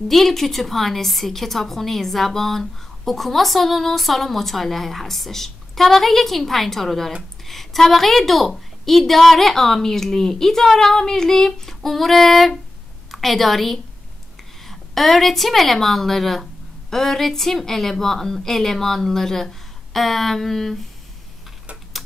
دیل کتابخانه‌سی کتابخونه زبان اوکوما سالن و سالن مطالعه هستش طبقه یک این پنج تا رو داره طبقه دو idare amirliği. İdare amirliği umur edari. Öğretim elemanları. Öğretim eleman, elemanları.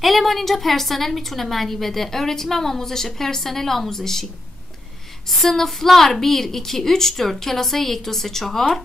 eleman اینجا پرسنل می‌تونه معنی بده öğretim هم آموزش پرسنل آموزشی sınıflar 1, 2, 3, 4 کلاس 1, 2, 3, 4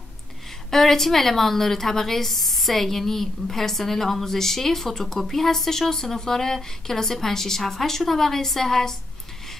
öğretim elemanları طبقه سه یعنی پرسنل آموزشی fotokopi هستش و sınıflar کلاس 5 6 7 8 طبقه سه هست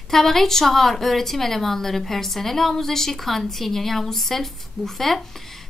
طبقه چهار öğretim elemanları پرسنل آموزشی kantin یعنی همون سلف بوفه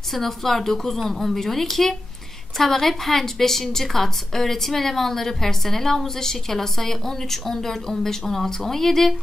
sınıflar 9 10 11 12 طبقه 5 5. kat öğretim elemanları پرسنل آموزشی کلاسای 13 14 15 16 17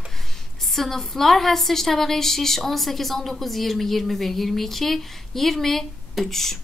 sınıflar هستش طبقه 6 18 19 20 21 22 23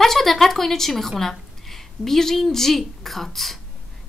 بچه دقت کنید چی می‌خونم birinci kat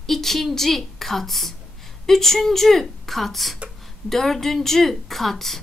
ikinci kat üçüncü kat dördüncü kat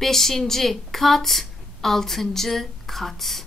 beşinci kat altıncı kat.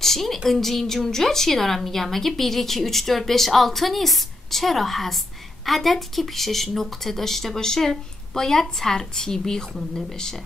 چی این انجی اینجی اونجا چی دارم میگم مگه 1 2 3 4 5 6 نیست چرا هست عددی که پیشش نقطه داشته باشه باید ترتیبی خونده بشه.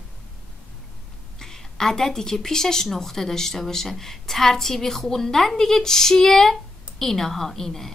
عددی که پیشش نقطه داشته باشه. ترتیبی خوندن دیگه چیه؟ اینها اینه.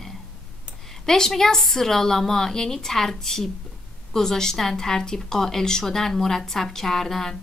بهش میگن سرالاما یعنی ترتیب گذاشتن ترتیب قائل شدن مرتب کردن.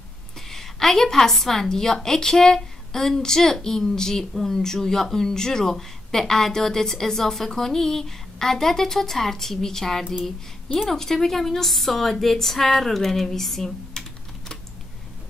اگه پسوند یا اکه انج اینجی اونجو یا اونجو رو به عدادت اضافه کنی عدد تو ترتیبی کردی. یه نکته بگم اینو ساده تر بنویسیم.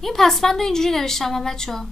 این پسفند رو اینجوری نوشتم بچه ها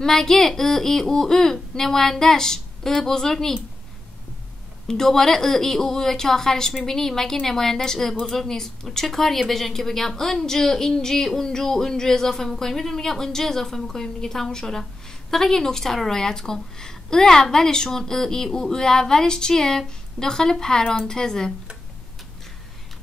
مگه ا ای او او نمایندش ا بزرگ نی؟ دوباره ا ای او او که آخرش می‌بینی مگه نمایندش ا بزرگ نیست؟ چه کاریه بجن که بگم انجا اینجی اونجو اونجو اضافه می‌کنیم؟ میدون میگم اونجا اضافه می‌کنیم دیگه تموم شده فقط یه نکته رو رایت کن. ا اولشون ا ای او او اولش چیه؟ داخل پرانتزه.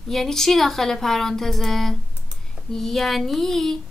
یعنی چی داخل پرانتزه؟ یعنی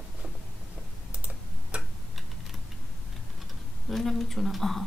نمی‌تونم. آها.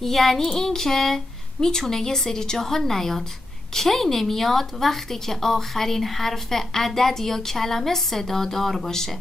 یعنی اینکه می‌تونه یه سری جاها نیاد. کی نمیاد؟ وقتی که آخرین حرف عدد یا کلمه صدادار باشه.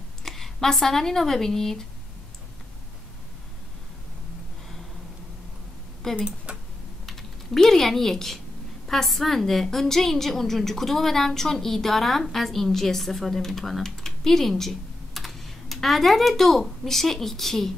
مثلا اینو ببینید. ببین. بیر یعنی یک پسونده اونجا اینجی اونجا کدومو بدم چون ای دارم از اینجی استفاده می‌کنم بیر اینجی عدد دو میشه ایکی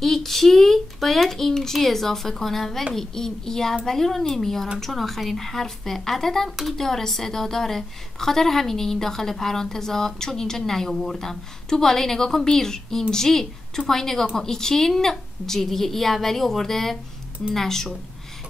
ایکی باید اینجی اضافه کنم ولی این ای اولی رو نمیارم چون آخرین حرف عددم ای داره صدا داره خاطر همینه این داخل پرانتزا چون اینجا نیاوردم تو بالای نگاه کن بیر اینجی تو پایین نگاه کن ایکین جی دیگه ای اولی آورده نشد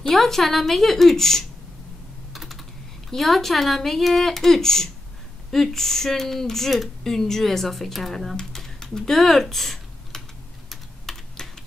یا کلمه üç یا کلمه üç üçüncü üncü اضافه کردم. dört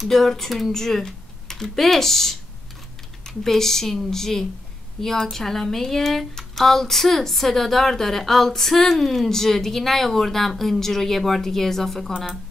dörtüncü beş beşinci یا کلمه altı صدادار داره. altıncı دیگه نیاوردم. انجی رو یه بار دیگه اضافه کنم.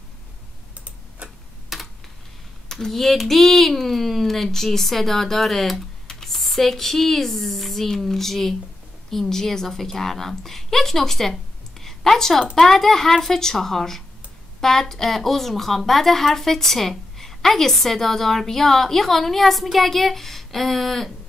یدینجی صدا داره سکیزینجی اینجی. اضافه کردم. یک نکته. بچه بعد حرف چهار. بعد عذر می‌خوام. بعد حرف ت. اگه صدادار بیا یه قانونی هست میگه اگه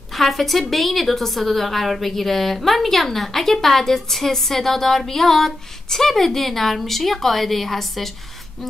حرف ت بین دو تا صدادار قرار بگیره. من میگم نه. اگه بعد ت صدادار بیاد ت به د نرم میشه. یه قاعده هستش.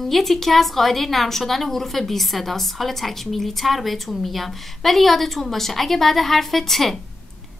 یه تیکه از قاعده نرم شدن حروف بی صداست. حالا تکمیلی تر بهتون میگم. ولی یادتون باشه اگه بعد حرف ت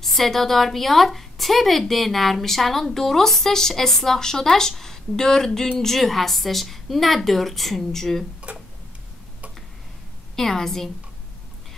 صدادار بیاد ت به د نرم میشه. الان درستش اصلاح شدهش دردونجو هستش نه دردتونجو. این از این.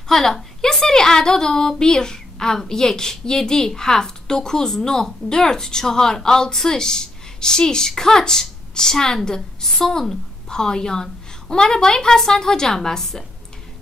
حالا یه سری اعداد و بیر یک یدی هفت دوکوز نه درت چهار آلتش شیش کاچ چند سون پایان. اومده با این ها جمع بسته.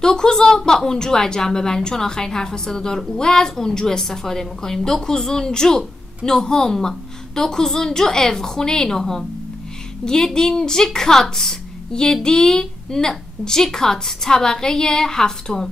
دوکوزو با اونجو از جمع ببریم چون آخرین حرف صدا دار او از اونجو استفاده می‌کنیم. دوکوزونجو نهم. دوکوزونجو او خونه نهم. یدینجی کات. یدی جیکات طبقه هفتم.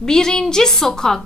بیرینجی سوکاک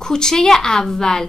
کوچه اول.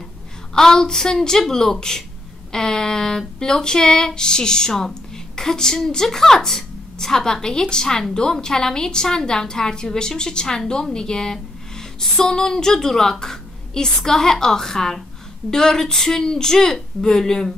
آلتنجی بلوک بلوک شیشم کچنجی کات. طبقه چندم کلمه چندم ترتیب بشه میشه چندم دیگه. سونونجو دوراک ایستگاه آخر. دörtüncü bölüm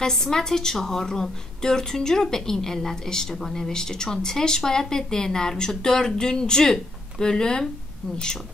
قسمت چهارم. دörtüncü رو به این علت اشتباه نوشته چون تش باید به د نرم می‌شد dördüncü bölüm می‌شد.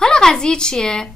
حالا قضیه چیه؟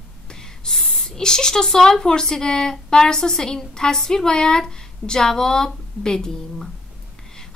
شش تا سوال پرسیده. بر اساس این تصویر باید جواب بدیم.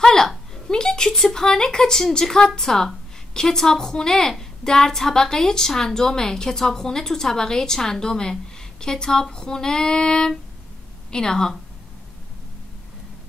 حالا میگه کتابخانه کچنجی کاتا. کتابخونه در طبقه چندمه. کتابخونه تو طبقه چندمه. کتابخونه اینها.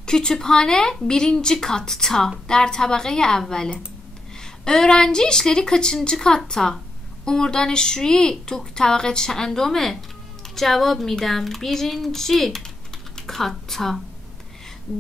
kütüphane birinci katta در طبقه اوله. öğrenci işleri kaçıncı katta umur دانشجویی تو طبقه چندمه. جواب میدم birinci katta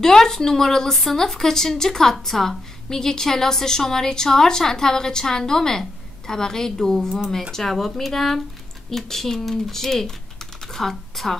dört numaralı sınıf kaçıncı katta? میگه کلاس شماره چهار چند طبقه چندمه؟ طبقه دومه. جواب میدم ikinci katta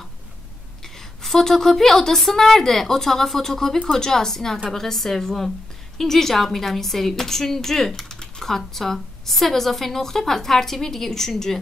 فتوکپی odası nerede اتاق فتوکپی کجاست؟ این طبقه سوم. اینجوری جواب میدم این سری. üçüncü katta سه اضافه نقطه ترتیبی دیگه üçüncü.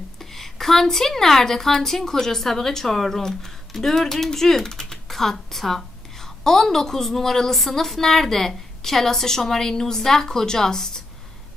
کانتین nerede کانتین کجاست؟ طبقه چهارم. dördüncü katta 19 numaralı sınıf nerede? کلاس شماره 19 کجاست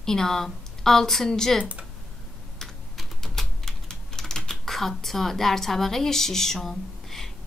اینا 6 کاتا در طبقه ششم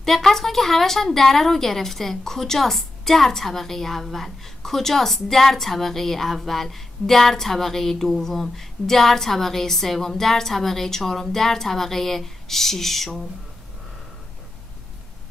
دقت کن که همش هم دره رو گرفته کجاست در طبقه اول کجاست در طبقه اول در طبقه دوم در طبقه سوم در طبقه چهارم در طبقه ششم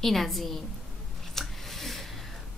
این از این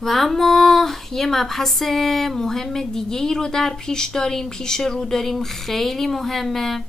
و اما یه مبحث مهم دیگه ای رو در پیش داریم پیش رو داریم خیلی مهمه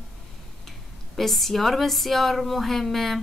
بسیار بسیار مهمه.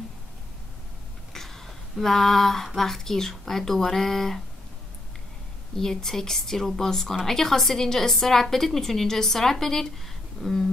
و وقتگیر باید دوباره یه تکستی رو باز کنم. اگه خواستید اینجا استراحت بدید می‌تونید اینجا استراحت بدید.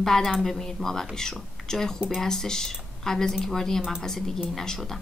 بعدم ببینید ما بقیش رو. جای خوبی هستش. قبل از اینکه وارد یه مبحث دیگه ای نشدم.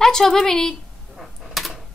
بچه ها ببینید.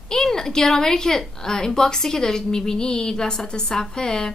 این گرامری که این باکسی که دارید می‌بینید وسط صفحه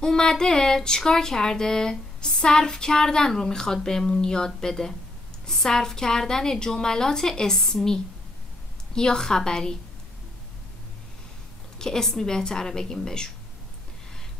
اومده چیکار کرده؟ صرف کردن رو می‌خواد بهمون یاد بده. صرف کردن جملات اسمی یا خبری. که اسمی بهتره بگیم بهشون.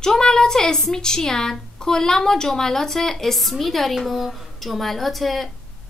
جملات اسمی چی هن؟ کلا ما جملات اسمی داریم و جملات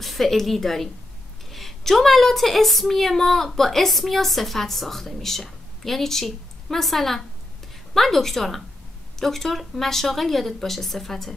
فعلی داریم. جملات اسمی ما با اسم یا صفت ساخته میشه. یعنی چی؟ مثلا من دکترم. دکتر مشاغل یادت باشه صفته.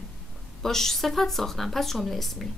باش صفت ساختم پس جمله اسمی.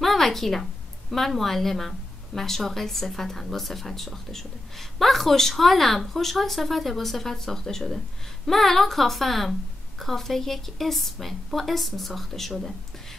من وکیلم. من معلمم. مشاغل صفتن با صفت ساخته شده. من خوشحالم. خوشحال صفته با صفت ساخته شده. من الان کافم کافه یک اسمه. با اسم ساخته شده.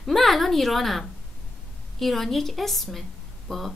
من الان ایرانم. ایران یک اسمه. با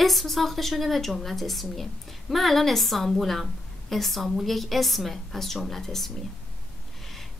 اسم ساخته شده و جملت اسمیه. من الان استانبولم. استانبول یک اسمه پس جملت اسمیه.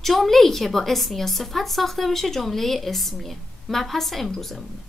جمله ای که با اسم یا صفت ساخته بشه جمله اسمیه. مبحث امروزمونه.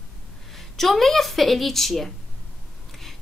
جمله فعلی چیه؟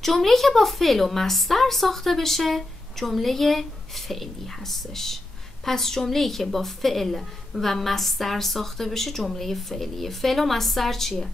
جمله که با فعل و مستر ساخته بشه جمله فعلی هستش. پس جمله ای که با فعل و مستر ساخته بشه جمله فعلیه. فعل و مستر چیه؟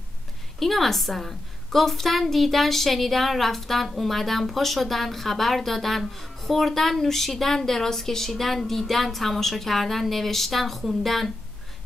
اینا مسترن گفتن دیدن شنیدن رفتن اومدن پا شدن خبر دادن خوردن نوشیدن دراز کشیدن دیدن تماشا کردن نوشتن خوندن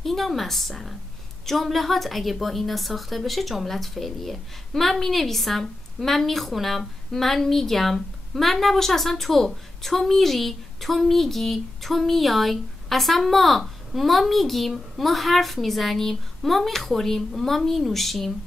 اینا مسترن. جملهات اگه با اینا ساخته بشه جملت فعلیه. من می نویسم من می خونم من میگم. من نباشه اصلا تو. تو میری تو میگی تو میای. اصلا ما ما میگیم ما حرف می‌زنیم ما می‌خوریم ما مینوشیم.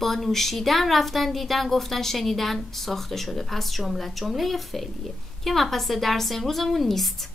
با نوشیدن رفتن دیدن گفتن شنیدن ساخته شده. پس جمله جمله فعلیه که مبحث درس امروزمون نیست.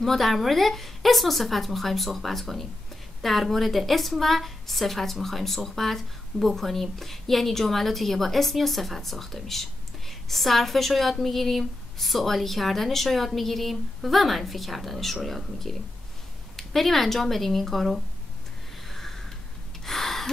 ما در مورد اسم و صفت می‌خوایم صحبت کنیم. در مورد اسم و صفت می‌خوایم صحبت بکنیم. یعنی جملاتی که با اسم یا صفت ساخته میشه. صرفش رو یاد می‌گیریم سوالی کردنش رو یاد می‌گیریم و منفی کردنش رو یاد می‌گیریم. بریم انجام بدیم این کارو.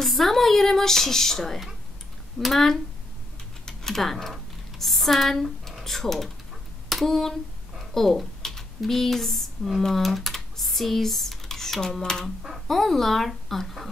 زمایر ما شیش تاه من بن. سن تو. اون او. بیز ما. سیز شما. اونلار آنها.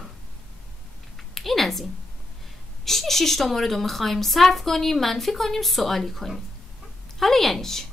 این از این. شیش تا مورد رو می‌خوایم صرف کنیم منفی کنیم سوالی کنیم. حالا یعنی چی؟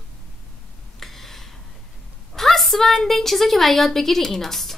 پسوند این چیزا که باید یاد بگیری ایناست.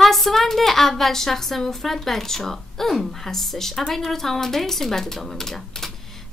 پسوند اول شخص مفرد بچه ها. ام هستش. اول اینا رو تماما بنویسیم بعد ادامه میدم.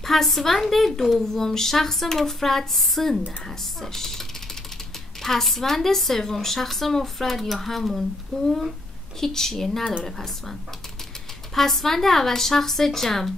پسوند دوم شخص مفرد سن هستش. پسوند سوم شخص مفرد یا همون اون هیچیه نداره پسوند. پسوند اول شخص جمع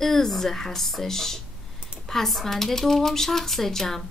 از هستش. پسوند دوم شخص جمع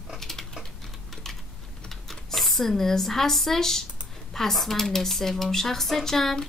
سنز هستش. پسوند سوم شخص جمع.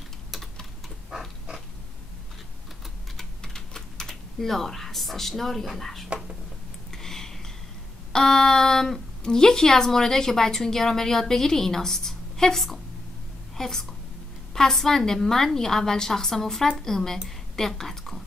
لار هستش. لار یا لر؟ یکی از موردهایی که باید تو این گرامر یاد بگیری ایناست. حفظ کن. حفظ کن. پسوند من یا اول شخص مفرد؟ امه دقت کن.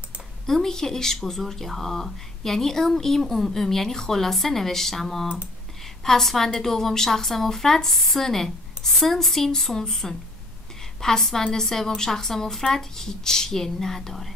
امی که ایش بزرگه ها. یعنی ام ایم ام ام. یعنی خلاصه نوشتم ها. پسوند دوم شخص مفرد sın ه. sın sin sun sün. پسوند سوم شخص مفرد هیچیه نداره.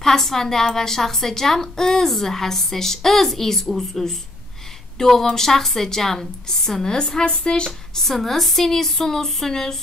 پسوند اول شخص جمع ız هستش. ız iz uz üz. دوم شخص جمع sınız هستش. sınız siniz sunuz sünüz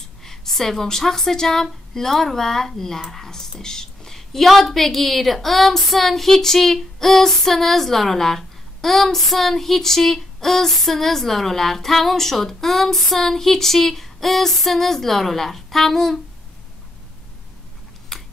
سوم شخص جمع lar و ler هستش. یاد بگیر ım sın هیچی ız sınız lar و ler امسن هیچی از سنز لارولر تموم شد. امسن هیچی از سنز لارولر تموم.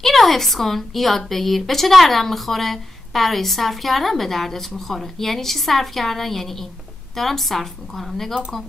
اینو حفظ کن. یاد بگیر. به چه دردم می‌خوره؟ برای صرف کردن به دردت می‌خوره. یعنی چی صرف کردن؟ یعنی این. دارم صرف می‌کنم. نگاه کن.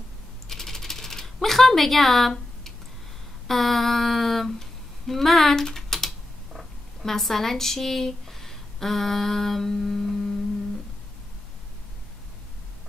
می‌خوام بگم من مثلا چی؟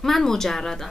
من مجردم.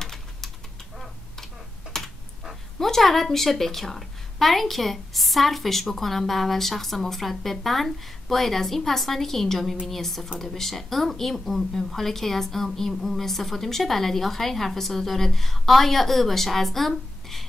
مجرد میشه بکار. برای اینکه صرفش بکنم به اول شخص مفرد به بن باید از این پسوندی که اینجا می‌بینی استفاده بشه. ام ایم اون ام. حالا که از ام ایم اون استفاده میشه؟ بلدی. آخرین حرف صدا دارد. آ یا ا باشه از ام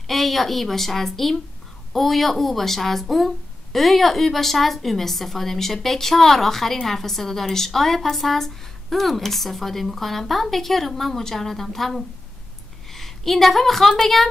ا یا ای باشه از ایم او یا او باشه از اوم او یا او باشه از اوم استفاده میشه. بکار. آخرین حرف صدا دارش. آیا پس از ام استفاده می‌کنم. من بکرم من مجردم. تموم. این دفعه می‌خوام بگم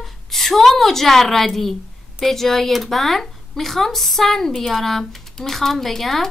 تو مجردی. به جای بن می‌خوام سن بیارم. می‌خوام بگم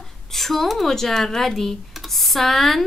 تو مجردی. سن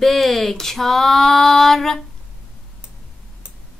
بکار.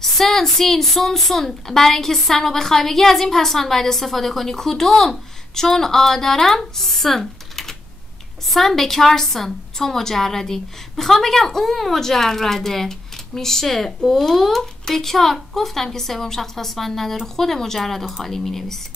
سن سین سون سون. برای اینکه سن رو بخوای بگی از این پسان باید استفاده کنی. کدوم؟ چون آ دارم سن. سن بکارسن تو مجردی می‌خوام بگم اون مجرده میشه او بکار گفتم که سوم شخص پس من نداره. خود مجرد و خالی می‌نویسیم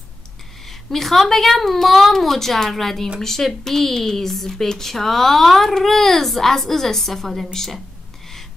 می‌خوام بگم ما مجردیم میشه بیز بکارز از از استفاده میشه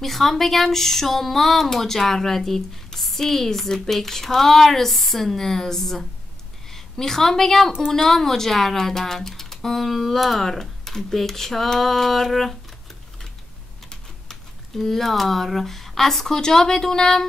می‌خوام بگم شما مجردید سیز بکارسنز می‌خوام بگم اونا مجردن اونلار بکار لار. از کجا بدونم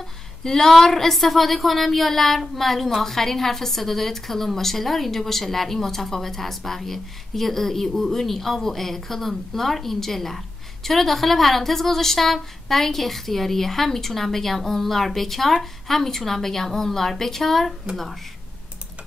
لار استفاده کنم یا لر معلوم آخرین حرف صدا دارید کلم باشه. لار اینجا باشه. لر این متفاوت از بقیه. دیگه ا ای او اونی. آ و ا. کلم لار اینجا لر چرا داخل پرانتز گذاشتم؟ برای اینکه اختیاریه. هم می‌تونم بگم اون لار بکار هم می‌تونم بگم اون لار بکار لار.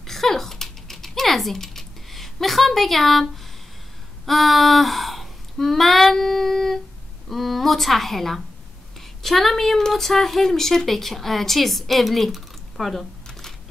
خیلی خوب. این از این. می‌خوام بگم من متحلم کلمه متحل میشه بک... چیز اولی پاردون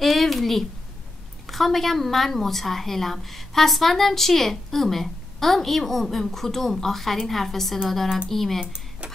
اولی می‌خوام بگم من متحلم پس بندم چیه؟ اومه ام ایم اوم. ام کدوم؟ آخرین حرف صدا دارم ایمه.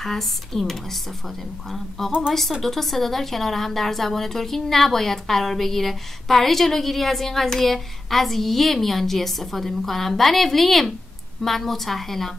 پس ایمو استفاده می‌کنم. آقا وایستا دو تا صدادار کنار هم در زبان ترکی نباید قرار بگیره. برای جلوگیری از این قضیه از یه میانجی استفاده می‌کنم. من اولیم من متحلم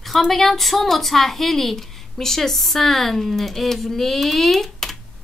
می‌خوام بگم تو متحلی میشه سن اولی.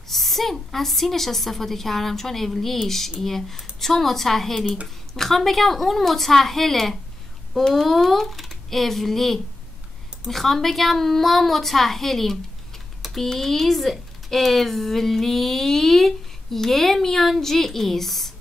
سین. از سینش استفاده کردم چون اولیش ایه. تو متأهلی می‌خوام بگم اون متأهله o evli. می‌خوام بگم ما متأهلیم biz evli. یه میانجی iz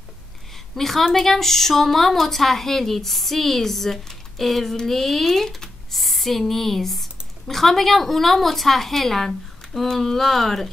می‌خوام بگم شما متأهلید siz evlisiniz می‌خوام بگم اونا متأهلن. onlar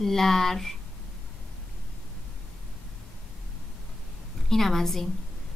ler اینم از این.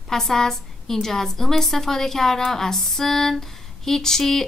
پس از اینجا از ım استفاده کردم از sın. هیچی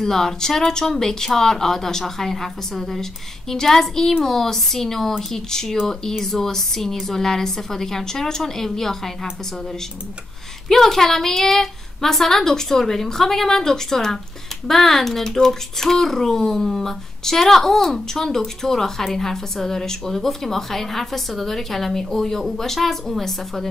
lar. چرا؟ چون bekar. آداش آخرین حرف صدا دارش. اینجا از im و sin و هیچی و iz و siniz و ler استفاده کردم. چرا؟ چون evli آخرین حرف صدا دارش این بود. بیا با کلمه مثلا دکتر بریم. می‌خوام بگم من دکترم. من دکتروم چرا اوم؟ چون دکتر آخرین حرف صدادارش بوده گفتیم آخرین حرف صدادار کلمه او یا او باشه از اوم استفاده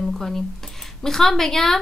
می‌کنیم. می‌خوام بگم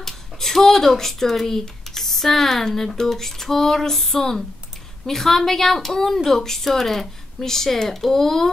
تو دکتری. سن دکتر سون می‌خوام بگم اون دکتره. میشه او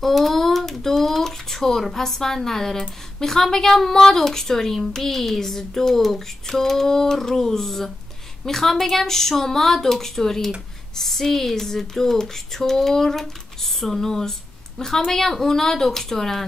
او دکتر. پس من نداره. می‌خوام بگم ما دکتریم. بیز دکتر روز. می‌خوام بگم شما دکترید. سیز دکتر سونوز می‌خوام بگم اونا دکترن.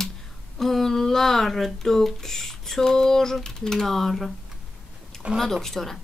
اونلار دکتر لار. اونا دکترن.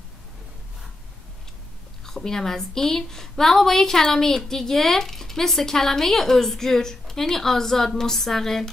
خب اینم از این. و اما با یه کلمه دیگه مثل کلمه özgür یعنی آزاد مستقل.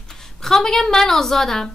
می‌خوام بگم من آزادم.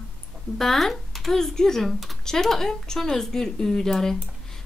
من özgürüm. چرا ام؟ چون özgür ü داره.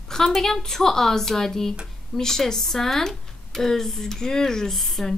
می‌خوام بگم تو آزادی. میشه سن özgürsün.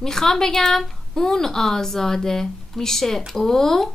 می‌خوام بگم اون آزاده. میشه او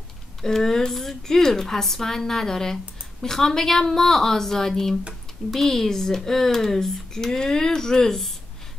özgür. پس من نداره. می‌خوام بگم ما آزادیم. بیز özgürüz.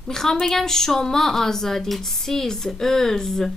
می‌خوام بگم شما آزادید سیز özgürsünüz.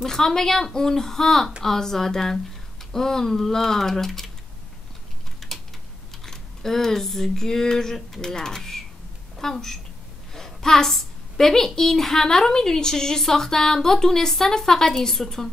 می‌خوام بگم اونها آزادن اونلار özgürler تموم شد پس ببین این همه رو می‌دونی چجوری ساختم با دونستن فقط این ستون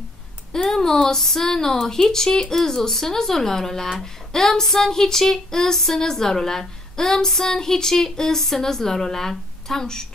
ام و سن و هیچی از سنز و لارولر ام سن هیچی از سنز لارولر ام سن هیچی از سنز لارولر تموم شد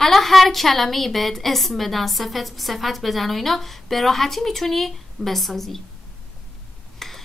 الان هر کلمه ای بهت اسم بدن صفت, صفت بدن و اینا به راحتی می‌تونی بسازی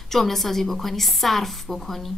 جمله سازی بکنی صرف بکنی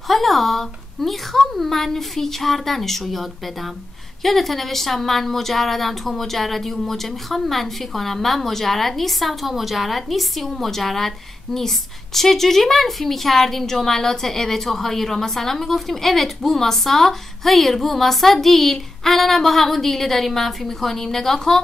حالا می‌خوام منفی کردنش رو یاد بدم یادت نوشتم من مجردم تو مجردی اون مجرد. می‌خوام منفی کنم. من مجرد نیستم تو مجرد نیستی اون مجرد نیست. چجوری منفی می‌کردیم جملات اوت و هایی رو؟ مثلا می‌گفتیم اوت بو ماسا هیر بو ماسا دیل. الانم با همون دیله داریم منفی می‌کنیم. نگاه کن.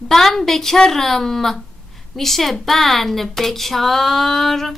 بن بکرم. میشه بن بکار.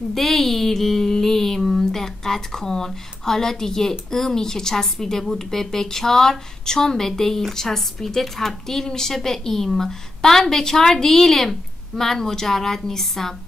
دیلیم دقت کن. حالا دیگه امی که چسبیده بود به بکار چون به دیل چسبیده تبدیل میشه به ایم. من بکار دیلیم. من مجرد نیستم.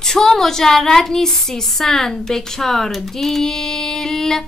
تو مجرد نیستی سن. بکار دیل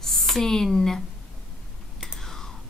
sin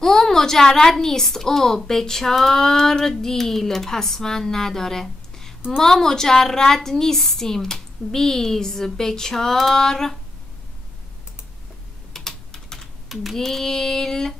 او مجرد نیست. o bekar değil. پس من نداره. ما مجرد نیستیم. biz bekar değil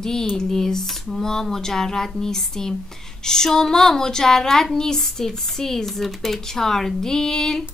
değiliz. ما مجرد نیستیم. شما مجرد نیستید. siz bekar değil.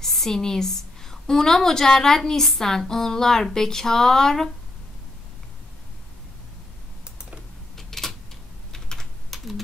سینیز. اونا مجرد نیستن. اونلار بکار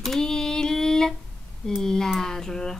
دیل. لر.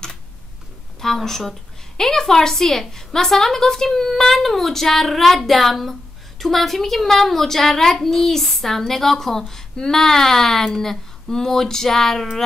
تموم شد. این فارسیه. مثلا می‌گفتیم من مجردم. تو منفی میگیم من مجرد نیستم. نگاه کن. من مجرد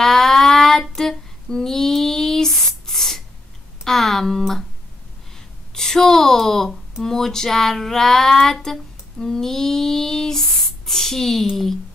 نیست ام تو مجرد نیستی.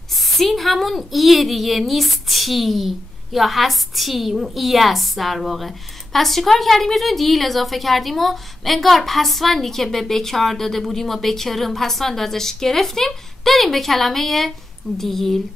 سین همون ایه دیگه. نیستی. یا هستی اون ای است در واقع. پس چیکار کردیم؟ یه دیل اضافه کردیم و انگار پسوندی که به بکار داده بودیم و بکرم پسوند ازش گرفتیم داریم به کلمه دیل.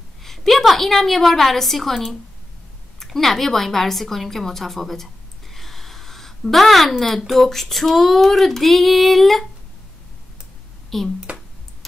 بیا با اینم یه بار بررسی کنیم. نه بیا با این بررسی کنیم که متفاوته. بن دکتر دیل. ایم.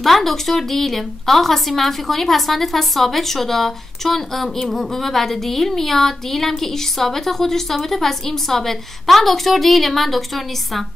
من دکتر دیلم. آقا خواستی منفی کنی پسوندت پس ثابت شده چون ام ایم ام, ام بعد دیل میاد. دیلم که ایش ثابت خودش ثابته پس ایم ثابت. من دکتر دیلم من دکتر نیستم.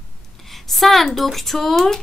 سن دکتر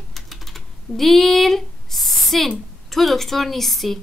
değilsin. تو دکتر نیستی.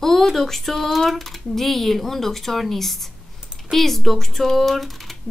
o doktor değil اون دکتر نیست. biz doktor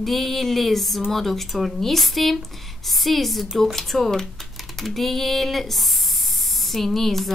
değiliz ما دکتر نیستیم siz doktor değilsiniz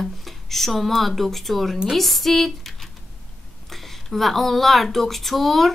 شما دکتر نیستید و onlar doktor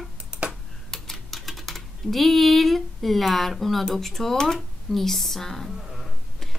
değiller اونا دکتر نیستن.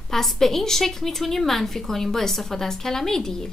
پس به این شکل می‌تونیم منفی کنیم با استفاده از کلمه دیل.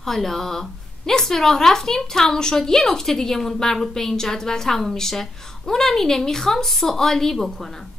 حالا نصف راه رفتیم تموم شد. یه نکته دیگه موند مربوط به این جدول تموم میشه. اونم اینه می‌خوام سوالی بکنم.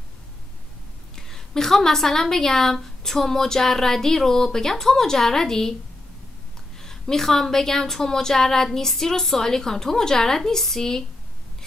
می‌خوام مثلا بگم تو مجردی رو بگم تو مجردی؟ می‌خوام بگم تو مجرد نیستی رو سوالی کنم. تو مجرد نیستی؟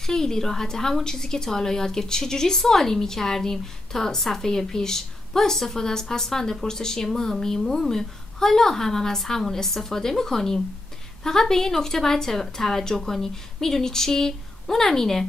خیلی راحته. همون چیزی که تا حالا یاد گرفت. چجوری سوالی می‌کردیم تا صفحه پیش؟ با استفاده از پسفند پرسشی م می مو حالا هم, هم از همون استفاده می‌کنیم. فقط به یه نکته باید توجه کنی. می‌دونی چی؟ اونم اینه.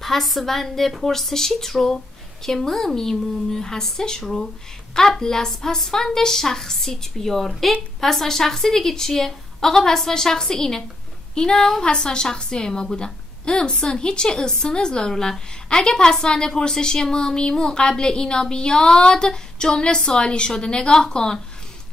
پسوند پرسشیت رو که ما میمومی هستش رو قبل از پسفند شخصیت بیار. اه پسفند شخصی دیگه چیه؟ آقا پسوند شخصی اینه. اینه همون پسوند شخصی های ما بودن. ım sın هیچی ız sınız lar و ler اگه پسوند پرسشی mı mi mu قبل اینا بیاد جمله سوالی شده. نگاه کن.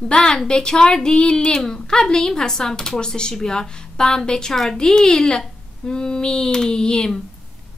ben bekar değilim قبل این پسوند پرسشی بیار. ben bekar değil miyim.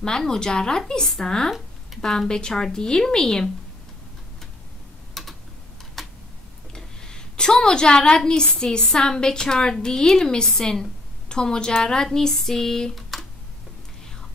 من مجرد نیستم. ben bekar değil miyim تو مجرد نیستی sen bekar değil misin تو مجرد نیستی.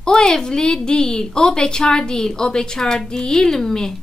o evli değil o bekar değil o bekar değil mi.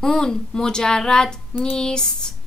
اون مجرد نیست.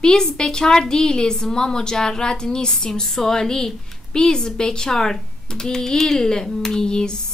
biz bekar değiliz ما مجرد نیستیم. سوالی biz bekar değil miyiz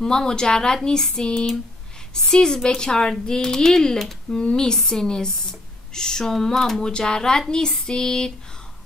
ما مجرد نیستیم. سیز بکار دیل میسینیز شما مجرد نیستید.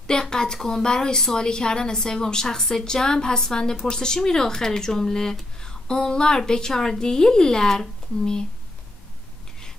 دقت کن برای سوالی کردن سوم شخص جمع پسوند پرسشی میره آخر جمله. اونلار بکار دیلر می.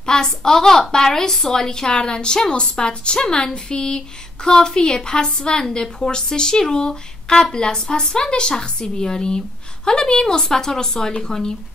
پس آقا برای سوالی کردن چه مثبت چه منفی کافیه پسوند پرسشی رو قبل از پسوند شخصی بیاریم. حالا بیاییم مثبت ها رو سوالی کنیم.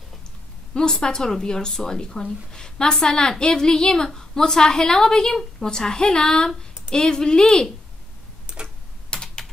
مثبت ها رو بیار سوالی کنیم. مثلا اولیم متحلم رو بگیم. متحلم اولی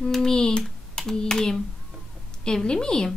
می yim evli miyim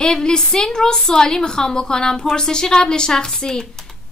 evlisin رو سوالی می‌خوام بکنم. پرسشی قبل شخصی.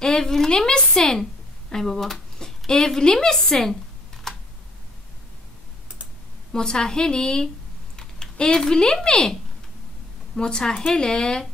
evli misin ای بابا. evli misin متحلی evli mi? متحله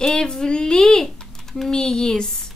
evli miyiz?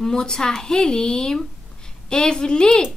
متحلیم evli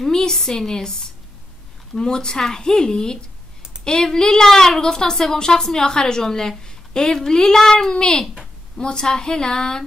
misiniz? متحلید evliler. گفتم سوم شخص می آخر جمله evliler می متحلن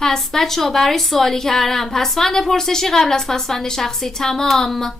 پس بچه ها برای سوالی کردم پسفند پرسشی قبل از پسفند شخصی تمام.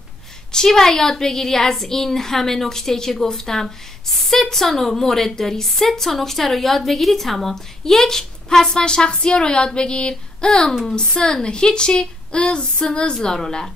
چی باید یاد بگیری از این همه نکته که گفتم؟ سه تا مورد داری. سه تا نکته رو یاد بگیری تمام. یک پسفند شخصی رو یاد بگیر. ام سن هیچی. از سنز لارولر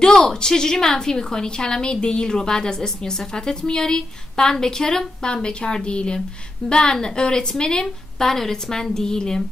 دو چجوری منفی می‌کنی؟ کلمه دیل رو بعد از اسمی و صفتت میاری. بن بکرم بن بکر دیلم. بن öğretmenim ben öğretmen değilim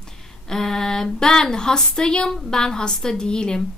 ben hastayım ben hasta değilim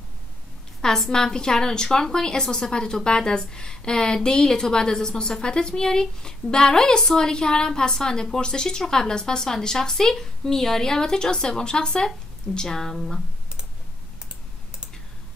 پس منفی کردن رو چیکار می‌کنی؟ اسم و صفت تو بعد از دیل تو بعد از اسم و صفتت میاری. برای سوالی کردن پسفند پرسشیت رو قبل از پسفند شخصی میاری. البته جز سوم شخص جمع.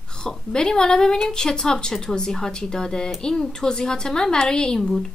خب بریم حالا ببینیم کتاب چه توضیحاتی داده. این توضیحات من برای این بود.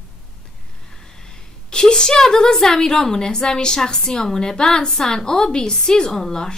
کیشی ادلا زمیرامونه زمین شخصیامونه. بن سن او بی سیز اونلار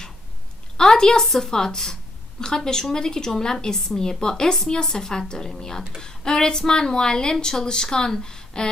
آد یا صفات؟ می‌خواد بهشون بده که جملم اسمیه. با اسم یا صفت داره میاد. ارتمن معلم چالشکان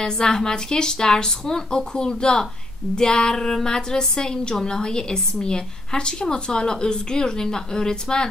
زحمتکش درسخون، اکولدا. در مدرسه این جمله های اسمیه هرچی که مطالعه özgür نمی‌دونم öğretmen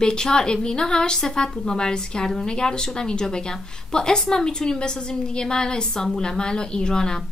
بکار اولینا همش صفت بود ما بررسی کرده بودم نگرده شدم اینجا بگم. با اسمم می‌تونیم بسازیم دیگه. من الان استانبولم. من الان ایرانم.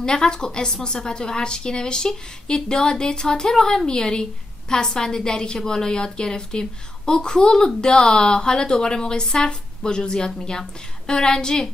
نقد کن اسم و صفت و هرچی که نوشتی یه داده تاته رو هم بیاری پسفند دری که بالا یاد گرفتیم. اوکول دا. حالا دوباره موقع صرف با جزئیات میگم. اورنجی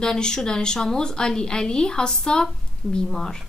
دانشجو دانش آموز علی علی هاستا بیمار.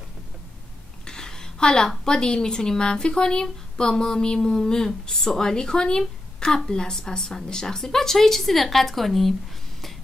حالا با دیل می‌تونیم منفی کنیم با مامی مومو سوالی کنیم قبل از پسفند شخصی. بچه های چیزی دقت کنیم.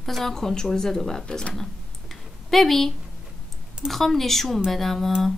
بذار من کنترل زد و بزنم. ببین می‌خوام نشون بدم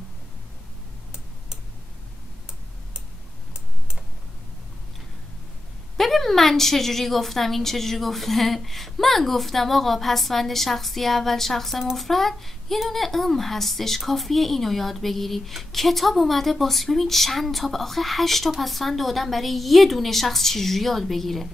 ببین من چجوری گفتم این چجوری گفته؟ من گفتم آقا پسوند شخصی اول شخص مفرد یه دونه ام هستش. کافیه اینو یاد بگیری. کتاب اومده باسی. ببین چند تا آخه هشت تا پسوند دادم برای یه دونه شخص چجوری یاد بگیره.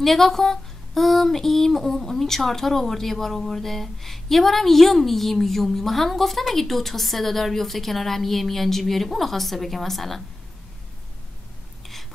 نگاه کن. ام ایم اوم. این چهارتا رو آورده یه بار آورده. یه بارم یم میگیم یوم یوم همون گفتم اگه دو تا صدا دار بیفته کنار هم یه میانجی بیاریم اونو خواسته بگه مثلا.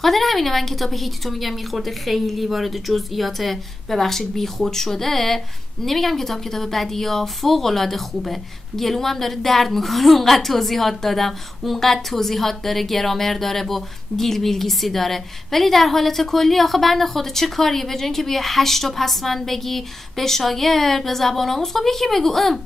خاطر همینه من کتاب هیتیتو میگم میخورده خیلی وارد جزئیات ببخشید بیخود شده نمیگم کتاب کتاب بدی یا فوق العاده خوبه. گلوم هم داره درد می‌کنه. اونقدر توضیحات دادم. اونقدر توضیحات داره گرامر داره و گیل بیلگیسی داره. ولی در حالت کلی آخه بند خود چه کاریه؟ به که بیه هشت و پسمن بگی به شاگرد به زبان آموز خب یکی بگو ام.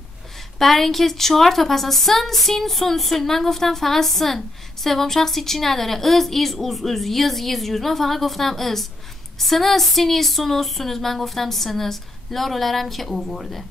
برای اینکه چهار تا پس سن سین سون سون. من گفتم فقط سن. سوم شخصی چی نداره. از ایز اوز اوز. یز یز یوز من فقط گفتم از. سنز سینیز سونوز سونوز من گفتم سنز لارو لرم که اوورده.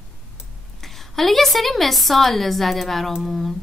حالا یه سری مثال زده برامون.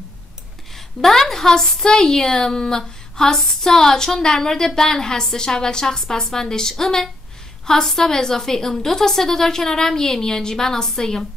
بن هستایم هاستا چون در مورد بن هستش اول شخص پس بندش امه. هاستا به اضافه ام. دو تا صدا دار کنارم. یه میانجی. بن هستایم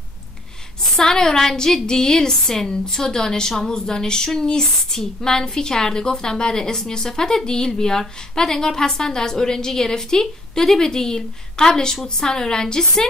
سن öğrenci دیلسن تو دانش آموز دانشجو نیستی. منفی کرده. گفتم بعد اسمی و صفت دیل بیار. بعد انگار پسفند از اورنجی گرفتی دادی به دیل. قبلش بود سن سن.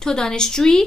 تو دانشجویی.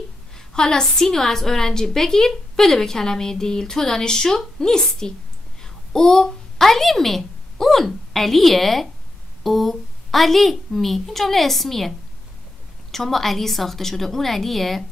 حالا سینو از اورنجی بگیر بده به کلمه دیل. تو دانشجو نیستی. او علیمه. اون علیه. او علی می این جمله اسمیه. چون با علی ساخته شده. اون علیه.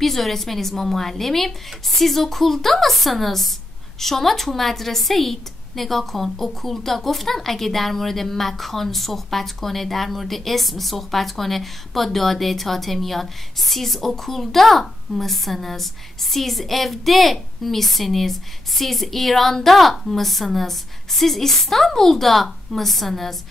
Biz öğretmeniz mi muallemim? Siz okulda mısınız? Şoma tu medreseyd. نگاه کن اکولدا گفتم اگه در مورد مکان صحبت کنه در مورد اسم صحبت کنه با da de ta te میاد siz okulda mısınız siz evde misiniz siz İran'da mısınız siz İstanbul'da mısınız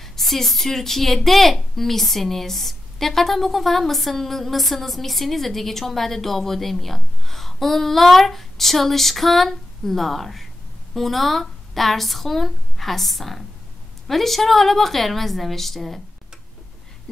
siz Türkiye'de misiniz دقتم بکن فقط mısınız misiniz دیگه چون بعد da و de میاد. onlar çalışkanlar اونا درس خون هستن. ولی چرا حالا با قرمز نوشته؟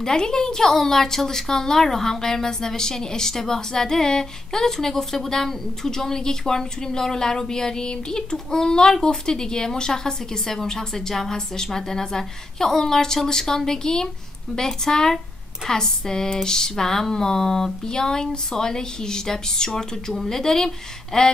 دلیل اینکه اونلار چالشکانلار رو هم قرمز نوشته یعنی اشتباه زده یادتونه گفته بودم تو جمله یک بار می‌تونیم لارو لر رو بیاریم؟ دیگه تو اونلار گفته دیگه مشخصه که سوم شخص جمع هستش مد نظر. یا اونلار چالشکان بگیم بهتر هستش و اما بیاین سوال 18 24 تو جمله داریم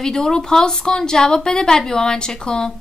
ویدیو رو پاس کن جواب بده بعد بیا من چک کن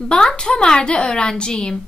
Ben Tömer'de öğrenciyim.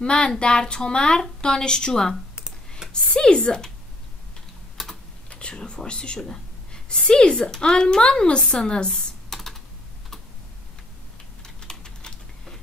Ben der Tömer danışçuam. Siz چرا فارسی شده Siz Alman mısınız?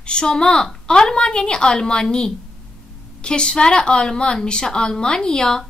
شما آلمان یعنی آلمانی. کشور آلمان میشه آلمانیا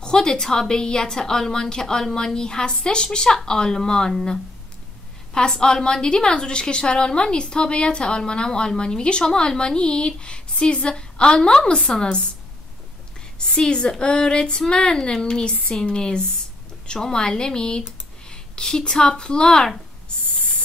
خود تابعیت آلمان که آلمانی هستش میشه آلمان. پس آلمان دیدی منظورش کشور آلمان نیست تابعیت آلمان هم آلمانی. میگه شما آلمانید سیز آلمان mısınız سیز öğretmen misiniz شما معلمید کتابlar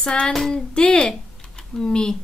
sende می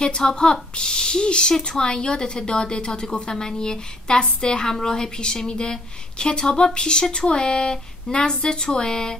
کتاب ها پیش تو یادت داده تا تو گفتم من یه دسته همراه پیشه میده کتاب ها پیش توه نزد توه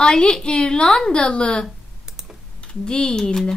علی ایرلاندلو دیل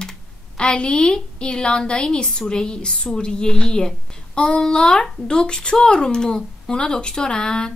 علی ایرلاندایی نیست سوریهیه Onlar doktor mu? Ona doktoran.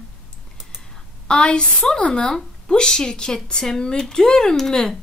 Aysun Hanım bu şirkette müdür mü?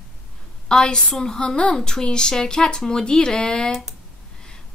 Aysun Hanım tu in şirket müdire.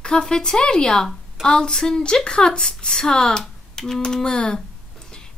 Kafeterya 6. katta mı?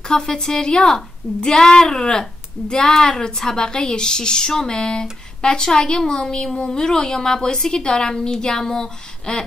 Kafeterya der در طبقه ششمه بچه اگه مومی مومی رو یا مباحثی که دارم میگم و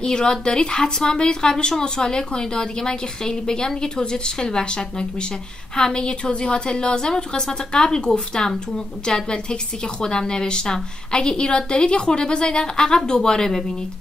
ایراد دارید حتما برید قبلش رو مطالعه کنید. دیگه من که خیلی بگم دیگه توضیحاتش خیلی وحشتناک میشه. همه یه توضیحات لازم رو تو قسمت قبل گفتم تو جدول تکستی که خودم نوشتم. اگه ایراد دارید یه خورده بذارید عقب دوباره ببینید.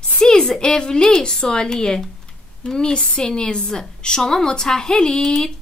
siz evli سوالیه. misiniz شما متاهلید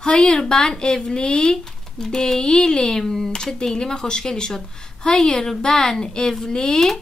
hayır ben evli değilim. چه değilim؟ خوشگلی شد. hayır ben evli.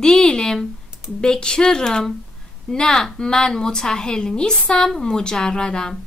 değilim. bekârım. نه من متاهل نیستم مجردم.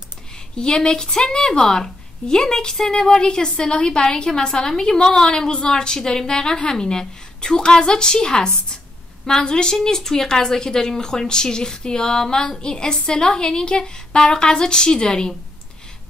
yemekte ne var. yemekte ne var یک اصطلاحی برای اینکه مثلا میگی ما ما امروز ناهار چی داریم؟ دقیقا همینه. تو غذا چی هست؟ منظورش این نیست توی غذا که داریم می‌خوریم چی ریختی ها من این اصطلاح یعنی اینکه برای غذا چی داریم؟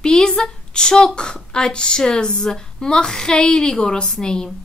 biz çok açız. ما خیلی گرسنه ایم.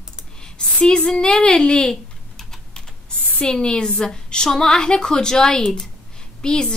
nerelisiniz شما اهل کجایید؟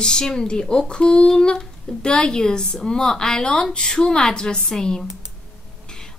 şimdi okuldayız ما الان تو مدرسه ایم.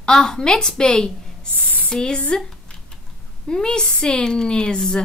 Ahmet Bey siz misiniz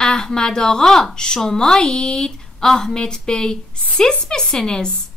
احمد آقا شمایید Ahmet Bey siz misiniz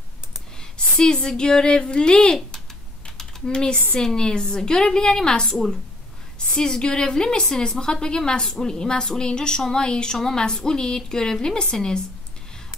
siz görevli misiniz görevli یعنی مسئول siz görevli misiniz می‌خواد بگه مسئول مسئول اینجا شمایی شما مسئولید görevli misiniz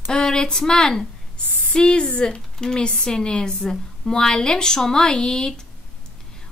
öğretmen siz misiniz muallim şomayid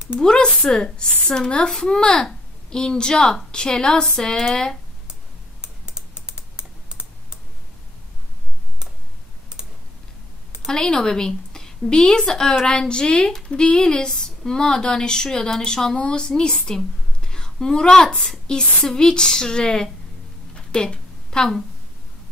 burası sınıf mı اینجا کلاسه حالا اینو ببین. بیز öğrenci değiliz ما دانشجو یا دانش آموز نیستیم. مرات ایسویچره. ده. تموم.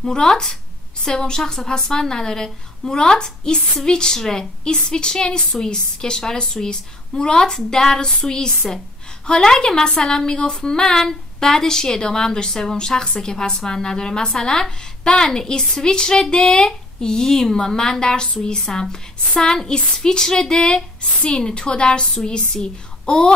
مرات سوم شخص پسوند نداره. مرات ایسویچره. ایسویچره یعنی سوئیس کشور سوئیس. مرات در سوئیسه. حالا اگه مثلا می‌گفت من بعدش یه ادامه هم داشت. سوم شخصه که پسوند نداره. مثلا بن ایسویچره ده ییم من در سوئیسم سن ایسویچرده سین تو در سوئیسی او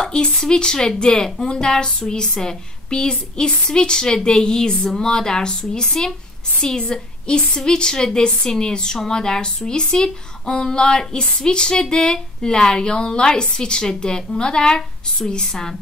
ایسویچرده اون در سوئیسه biz İsviçre'deyiz ما در سوئیسیم siz İsviçre'desiniz شما در سوئیسید. Onlar İsviçre'deler یا onlar İsviçre'de. اونا در سوئیسن.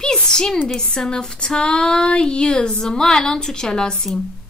Biz şimdi sınıftayız. ما الان تو کلاسیم.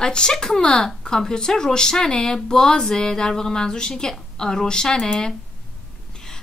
Açık mı? کامپیوتر روشنه بازه. در واقع منظورش اینه که روشنه.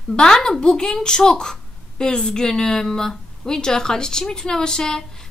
ben bugün çok üzgünüm. و این جای خالی چی می‌تونه باشه؟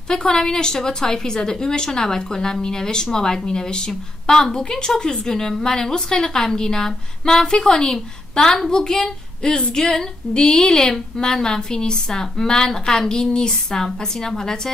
فکر کنم این اشتباه تایپی زده. üm ش رو نباید کلا مینوشت ما باید می‌نوشتیم ben bugün çok üzgünüm. من امروز خیلی غمگینم. منفی کنیم. ben bugün üzgün değilim. من منفی نیستم. من غمگین نیستم. پس اینم حالت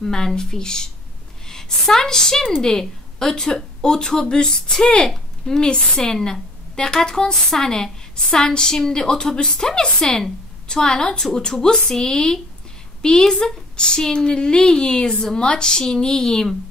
منفیش. sen şimdi otobüste misin دقت کن سنه sen şimdi otobüste misin تو الان تو اتوبوسی Biz Çinliyiz. Ma Çiniyim.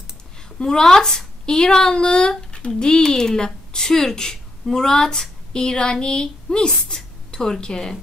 Murat İranlı değil. Türk. Murat İrani نیست ترکه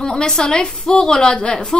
مثال های فوق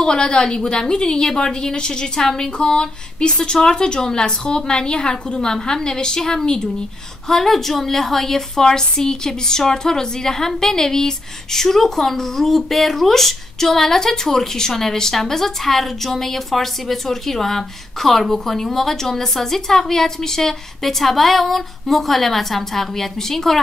العاده عالی بودن می‌دونی یه بار دیگه اینو چجوری تمرین کن؟ 24 تا جمله است. خب معنی هر کدومم هم نوشتی هم می‌دونی. حالا جمله های فارسی که 24 تا رو زیر هم بنویس. شروع کن رو به روش. جملات ترکیشو نوشتم. بذار ترجمه فارسی به ترکی رو هم کار بکنی. اون موقع جمله سازی تقویت میشه. به تبع اون مکالمت هم تقویت میشه. این کار رو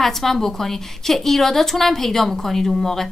حتما بکنی که ایراداتون هم پیدا می‌کنید اون موقع.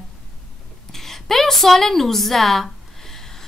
بریم سوال 19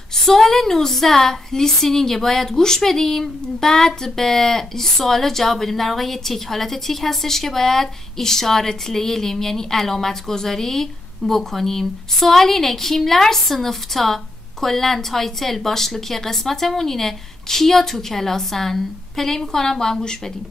سوال 19 listening. باید گوش بدیم بعد به سوال جواب بدیم. در واقع یه تیک حالت تیک هستش که باید işaretleyelim یعنی علامت گذاری بکنیم. سوال اینه kimler sınıfta کلا title başlık ی قسمتمون اینه کیا تو کلاسن؟ play می‌کنم با هم گوش بدیم.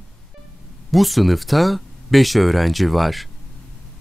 Bu sınıfta 5 öğrenci var.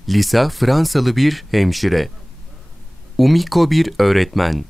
Lisa Fransalı bir hemşire. Umiko bir öğretmen.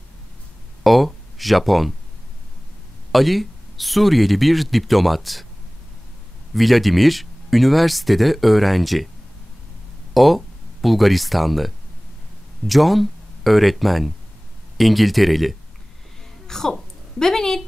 O Japon. Ali Suriyeli bir diplomat. Vladimir üniversitede öğrenci. O Bulgaristanlı. John öğretmen. İngiltereli. خب ببینید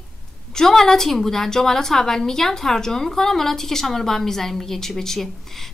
جملات این بودن جملات اول میگم ترجمه میکنم حالا تیکش هم رو با هم میزنیم دیگه چی به چیه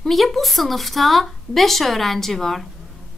میگه bu sınıfta 5 öğrenci var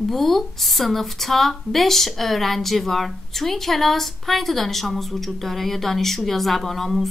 bu sınıfta 5 öğrenci var تو این کلاس 5 تا دانش آموز وجود داره یا دانشجو یا زبان آموز.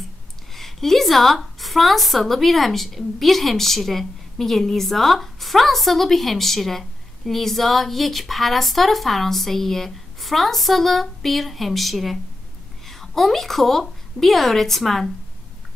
لیزا فرانساlı bir, hemş bir hemşire میگه لیزا فرانساlı bir hemşire لیزا یک پرستار فرانسویه فرانساlı bir hemşire اومیکو bir öğretmen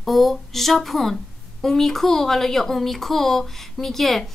او ژاپن. اومیکو حالا یا اومیکو میگه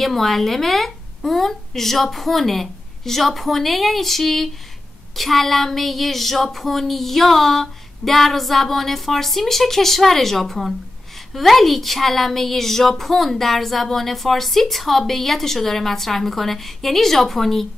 یه معلمه. اون ژاپنه. ژاپنه یعنی چی؟ کلمه ژاپنیا در زبان فارسی میشه کشور ژاپن. ولی کلمه ژاپن در زبان فارسی تابعیتش رو داره مطرح می‌کنه. یعنی ژاپنی.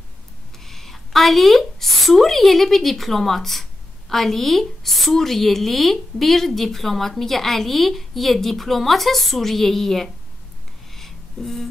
علی سوریلی بی دیپلمات. علی سوریلی بیر دیپلمات. میگه علی یه دیپلمات سوریهیه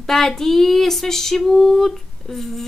بعدی اسمش چی بود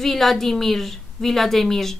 ویلادیمیر ویلادیمیر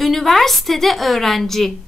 Üniversitede öğrenci.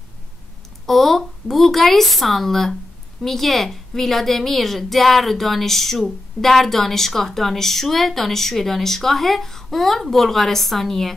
O Bulgaristanlı. میگه ویلادمیر در دانشجو در دانشگاه دانشجوه دانشجوی دانشگاهه اون بلغارستانیه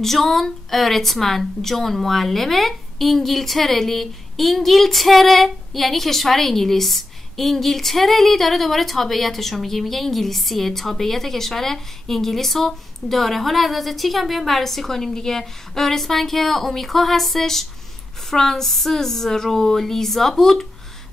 جون öğretmen جون معلمه انگیلترلی انگیلتره یعنی کشور انگلیس انگیلترلی داره دوباره تابعیتش رو میگه. میگه انگلیسیه. تابعیت کشور انگلیس رو داره. حالا از از تیک هم بیایم بررسی کنیم دیگه. öğretmen که اومیکا هستش فرانسیز رو لیزا بود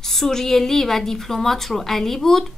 سوریلی و دیپلمات رو علی بود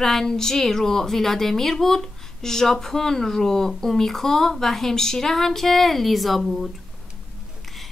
رنجی رو ویلادمیر بود ژاپن رو اومیکو و همشیره هم که لیزا بود.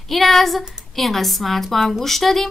این از این قسمت. با هم گوش دادیم.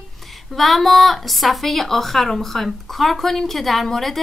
و ما صفحه آخر رو می‌خوایم کار کنیم که در مورد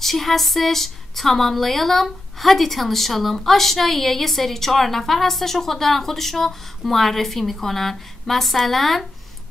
چی هستش tamamlayalım hadi tanışalım آشناییه یه سری چهار نفر هستش و خود دارن خودشون معرفی می‌کنن مثلا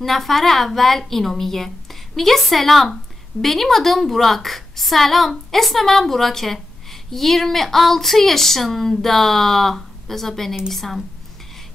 نفر اول اینو میگه میگه سلام Benim adım Burak. Selam. اسم من براکه. 26 yaşında. Beza بنویسم.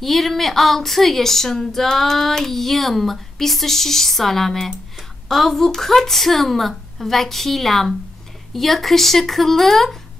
26 yaşındayım. 26 سالمه. Avukatım. Vekilim. Yakışıklı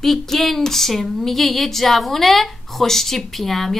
bir gençim. میگه یه جوون خوشتیپیم.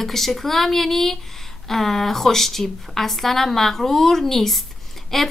هم یعنی خوشتیپ اصلا مغرور نیست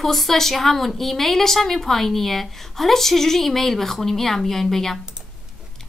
پستاش همون ایمیلش هم این پایینیه حالا چجوری ایمیل بخونیم اینم بیاین بگم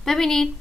ببینید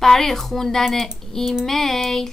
برای خوندن ایمیل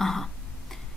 آها.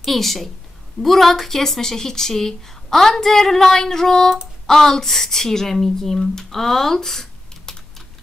این شی. Burak که اسمشه هیچی. underline رو alt tire میگیم. alt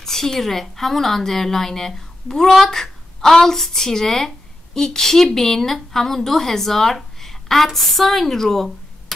tire. همون underline ه. Burak alt tire. iki bin همون دو هزار at sign رو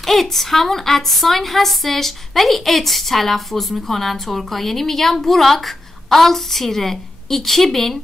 et همون at sign هستش ولی et تلفظ می‌کنن ترکا. یعنی میگم Burak alt tire. iki bin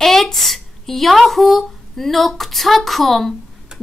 et Yahoo nokta com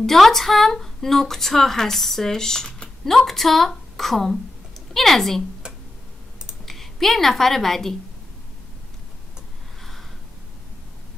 dot هم nokta هستش nokta com این از این بیایم نفر بعدی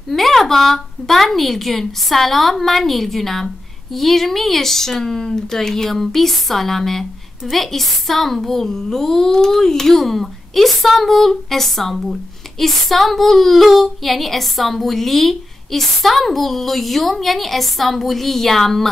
Merhaba ben Nilgün. Selam ben Nilgün'üm. 20 yaşındayım. 20 salame. Ve İstanbulluyum. İstanbul, İstanbul. İstanbullu yani İstanbuli. İstanbulluyum yani İstanbuliyim.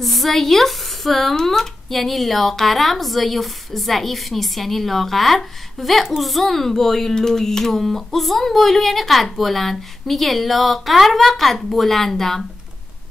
Zayıfım یعنی لاغرم ضعیف ضعیف نیست یعنی لاغر و اوزون بویلویوم اوزون بویلو یعنی قد بلند میگه لاغر و قد بلندم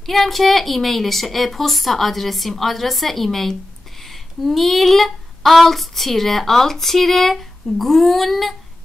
اینم که ایمیلشه پست آدرسیم آدرس ایمیل نیل آلت تیره آلت تیره گون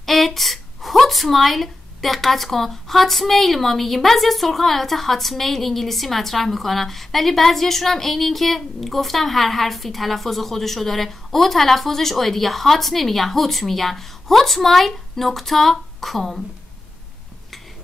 ات هوتمایل دقت کن. هات میل ما میگیم. بعضی از ترک البته هات میل انگلیسی مطرح می‌کنن. ولی بعضیاشون هم عین این که گفتم هر حرفی تلفظ خودشو داره. او تلفظش او دیگه. هات نمیگن. هوت میگن. هوت مایل نکتا کم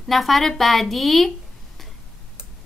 نفر بعدی.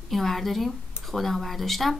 اینو برداریم. خودم برداشتم.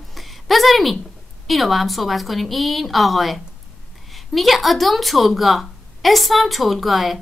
بذاریم این. اینو با هم صحبت کنیم. این آقاه. میگه ادم تولگا. اسمم تولگاه.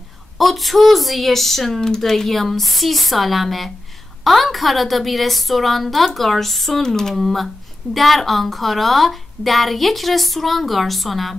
30 yaşındayım. Si salame. Ankara'da bir restoranda garsonum. در آنکارا در یک رستوران گارسونم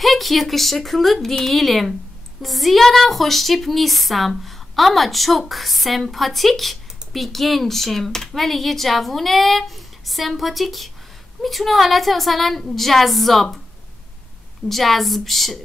پک yakışıklı değilim. زیادم خوشتیپ نیستم اما çok سمپاتیک bir gençim. ولی یه جوون سمپاتیک می‌تونه حالت مثلا جذاب جذب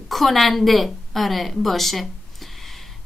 کننده آره باشه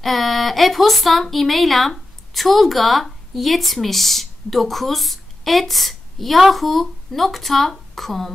e-postam, e-mailim tolga79 at yahoo.com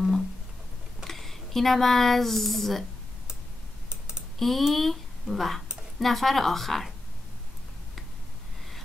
اینم از این و نفر آخر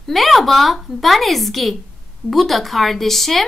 merhaba ben Ezgi bu da kardeşim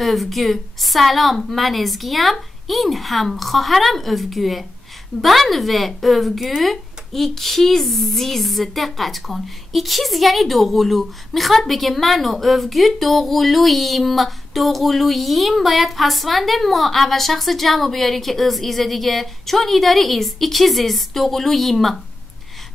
Övgü سلام من Ezgi م این هم خواهرم Övgü ه ben ve Övgü ikiziz دقت کن. ikiz یعنی دوقلو می‌خواد بگه من و Övgü دوقلوییم دوقلوییم باید پسوند ما اول شخص جمع بیاری که از iz ه دیگه. چون ای داری iz. İkiziz. دوقلوییم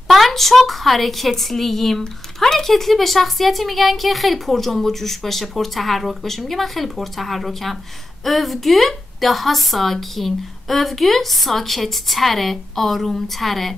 Ben çok hareketliyim hareketli به شخصیتی میگن که خیلی پر جنب و جوش باشه پر تحرک باشه. میگه من خیلی پر تحرکم. Övgü daha sakin Övgü ساکت تره آروم تره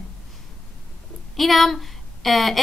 اینم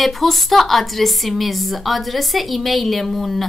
e-posta adresimiz, آدرس e-mail مون.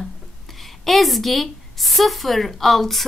Ezgi 06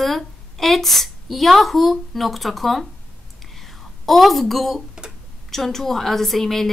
at yahoo.com ovgu چون تو آدرس ایمیل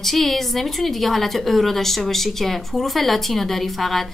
چیز نمی‌تونی دیگه حالت اورو داشته باشی که حروف لاتینو داری فقط.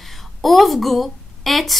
Ovgu at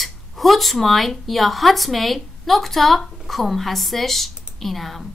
hotmail یا hotmail نکتا کم هستش اینم.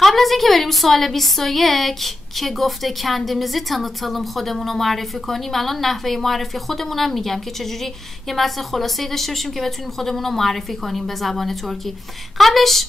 قبل از اینکه بریم سوال 21 که گفته کندمیزی tanıtalım خودمون رو معرفی کنیم الان نحوه معرفی خودمونم میگم که چجوری یه متن خلاصه داشته باشیم که بتونیم خودمون رو معرفی کنیم به زبان ترکی. قبلش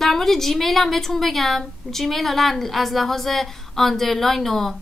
در مورد جیمیل هم بهتون بگم. جیمیل حالا از لحاظ underline و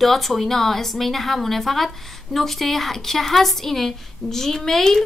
dot و اینا اسم همونه. فقط نکته که هست اینه جیمیل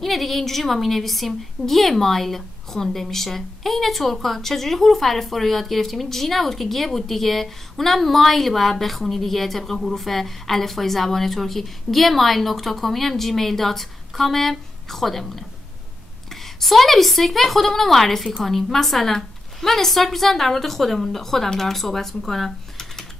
اینه دیگه اینجوری ما می نویسیم ge mail. خونده میشه. عین ترکا. چجوری حروف الفبا رو یاد گرفتیم؟ این جی نبود که گه بود دیگه. اونم mail باید بخونی دیگه طبق حروف الفبای زبان ترکی. ge mail nokta com اینم جیمیل dot com خودمونه. سوال 21 به خودمون رو معرفی کنیم. مثلا من استارت می‌زنم در مورد خودمون خودم دارم صحبت می‌کنم.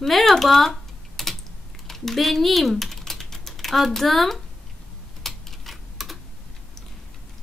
Merhaba benim adım.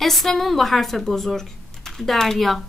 اسممون با حرف بزرگ. دریا.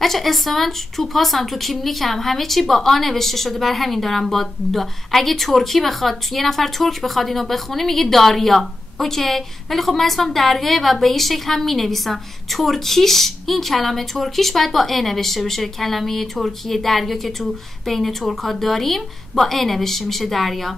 بچه اسم من تو پاسم تو kimlik م همه چی با آ نوشته شده. بر همین دارم با دا. اگه ترکی بخواد یه نفر ترک بخواد اینو بخونه میگه داریا. اوکی؟ ولی خب من اسمم دریاه و به این شکل هم می نویسم ترکیش این کلمه ترکیش باید با ا نوشته بشه. کلمه ترکی دریا که تو بین ترک ها داریم با ا نوشته میشه دریا.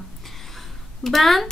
من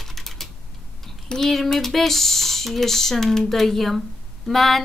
25 yaşındayım من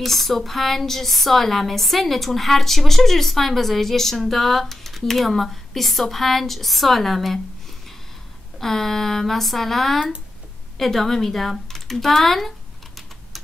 25 سالمه. سنتون هر چی باشه بجوری 25 بذارید. yaşındayım 25 سالمه. مثلا ادامه میدم. من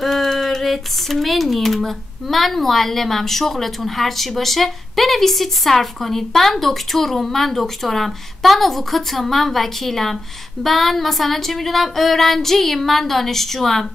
öğretmenim من معلمم. شغلتون هرچی باشه. بنویسید صرف کنید. من دکترم من دکترم. من avukatım من وکیلم. من مثلا چه می‌دونم؟ öğrenciyim من دانشجوم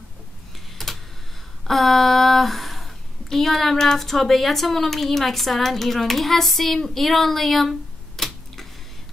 این یادم رفت تابعیتمون رو میگیم اکثرا ایرانی هستیم. ایرانلیم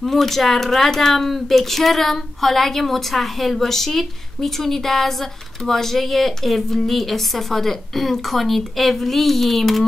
مجردم بکرم. حالا اگه متحل باشید می‌تونید از واژه اولی استفاده کنید. اولیم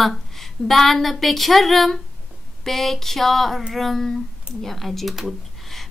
بن بکرم. بکرم یا عجیب بود.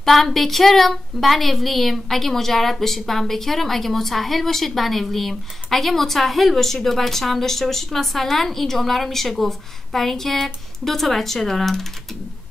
بن بکرم بن اولیم اگه مجرد باشید بن بکرم اگه متحل باشید بن اولیم اگه متحل باشید و بچه هم داشته باشید مثلا این جمله رو میشه گفت. برای اینکه دو تا بچه دارم.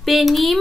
بنیم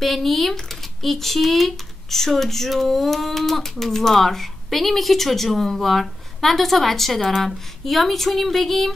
بنیم ایکی çocuğum var benim iki çocuğum var من دو تا بچه دارم. یا می‌تونیم بگیم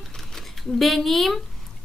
benim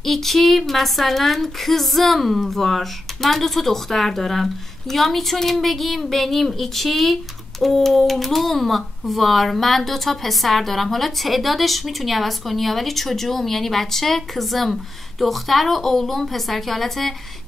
iki مثلا kızım var من دو تا دختر دارم. یا می‌تونیم بگیم benim iki اولوم وار. من دو تا پسر دارم. حالا تعدادش می‌تونی عوض کنی ولی چجوم؟ یعنی بچه کزم. دختر و اولوم پسر که حالت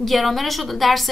گرامرش رو درس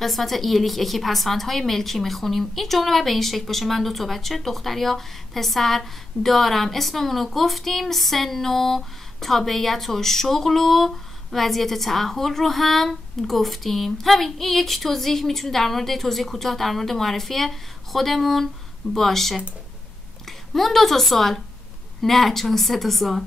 قسمت ایلیک اکی های ملکی می‌خونیم. این جمله باید به این شکل باشه. من دو تا بچه دختر یا پسر دارم. اسممون رو گفتیم. سن و تابعیت و شغل و وضعیت تعهل رو هم گفتیم. همین این یک توضیح می‌تونه در مورد توضیح کوتاه در مورد معرفی خودمون باشه. مون دو تا سوال. نه چون سه تا سوال.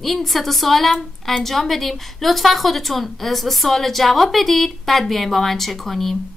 این سه تا سوالم انجام بدیم. لطفا خودتون سوال جواب بدید بعد بیایم با من چه کنیم.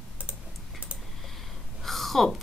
خب.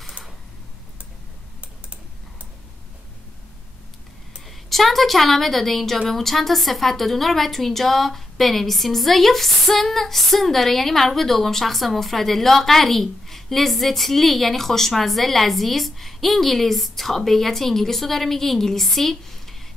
چند تا کلمه داده اینجا بهمون چند تا صفت داده اونا رو باید تو اینجا بنویسیم. زایف سن سن داره یعنی مربوط به دوم شخص مفرده لاغری لذتلی یعنی خوشمزه لذیذ. انگلیس تابعیت انگلیس رو داره میگه انگلیسی.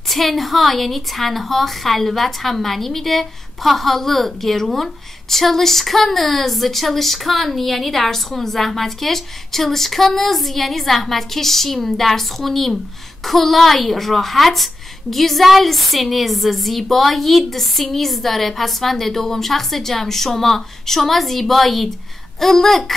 tenha یعنی تنها خلوت هم معنی میده. pahalı گرون. çalışkanız çalışkan یعنی درس خون زحمت کش çalışkanız یعنی زحمت کشیم درس خونیم کلای راحت. güzelsiniz زیبایید siniz داره. پسوند دوم شخص جمع. شما شما زیبایید. الک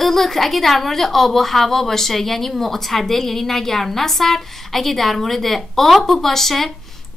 الک اگه در مورد آب و هوا باشه یعنی معتدل یعنی نه گرم نه سرد. اگه در مورد آب باشه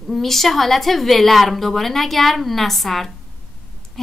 میشه حالت ولرم. دوباره نه گرم نه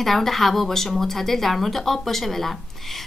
در مورد هوا باشه معتدل در مورد آب باشه ولرم.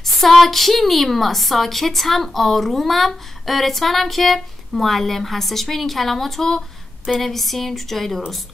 ساکینیم. ساکتم آرومم. ارتمنم که معلم هستش. ببین این کلمات رو بنویسیم تو جای درست.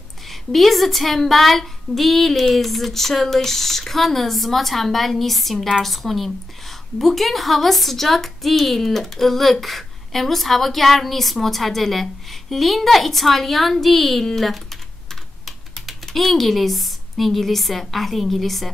بیز تنبل دیلیز چلشکانز. ما تنبل نیستیم درس خونیم. Bugün hava sıcak değil, ılık. امروز هوا گرم نیست معتدله. لیندا ایتالیان دیل. İngiliz İngilizce ehli İngilizce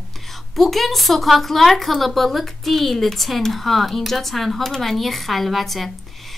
Bugün sokaklar kalabalık değil tenha اینجا تنها به معنی خلوته.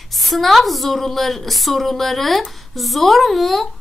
Sınav soruları, soruları zor mu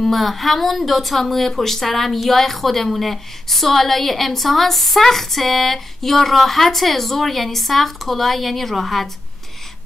mı? همون دوتا مو پشت سرم یا خودمونه سوالای امتحان سخته یا راحته زور یعنی سخت kolay یعنی راحت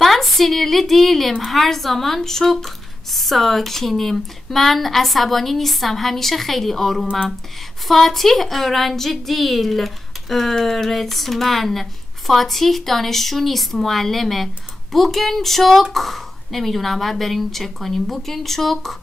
Ben sinirli değilim. Her zaman çok sakinim. من عصبانی نیستم همیشه خیلی آرومم فاتیح öğrenci değil öğretmen فاتیح دانشجو نیست معلمه bugün çok نمی‌دونم باید بریم چک کنیم. bugün çok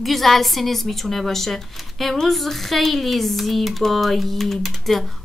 güzelsiniz می‌تونه باشه. امروز خیلی زیبایید.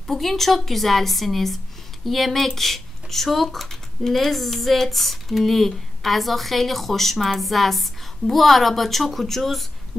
bugün çok güzelsiniz yemek çok lezzetli غذا خیلی خوشمزه است. bu araba çok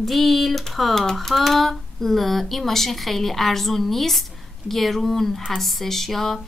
دیل pahalı این ماشین خیلی ارزون نیست. گرون هستش یا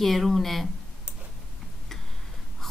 گرونه.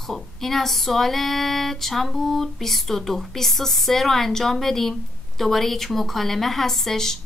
خب این از سوال چند بود؟ 22 23 رو انجام بدیم. دوباره یک مکالمه هستش.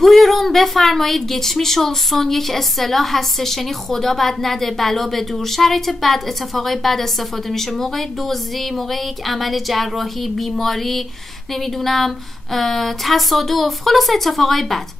بویرون بفرمایید. گچمیش olsun یک اصطلاح هستش. یعنی خدا بد نده بلا به دور. شرایط بد اتفاقای بد استفاده میشه. موقع دزدی موقع یک عمل جراحی بیماری نمی‌دونم تصادف. خلاص اتفاقای بد.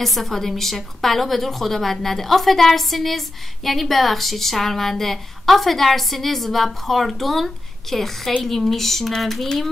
استفاده میشه. بلا به دور خدا بد نده. Affedersiniz یعنی ببخشید شرمنده. Affedersiniz و pardon که خیلی میشنویم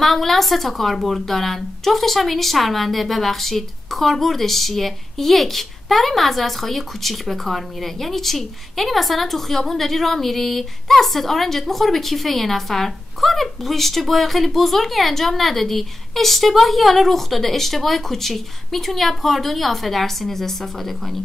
معمولا سه تا کاربرد دارن. جفتش هم یعنی شرمنده. ببخشید. کاربردش چیه؟ یک برای معذرت خواهی کوچیک به کار میره. یعنی چی؟ یعنی مثلا تو خیابون داری راه میری دستت آرنجت می‌خوره به کیف یه نفر. کار اشتباه خیلی بزرگی انجام ندادی. اشتباهی حالا رخ داده اشتباه کوچیک. می‌تونی از پاردون یا درسینز استفاده کنی.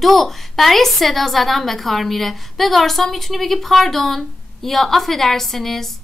دو برای صدا زدن به کار میره. به گارسون می‌تونی بگی پاردون یا آف درسینز.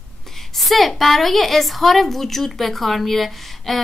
سه برای اظهار وجود به کار میره.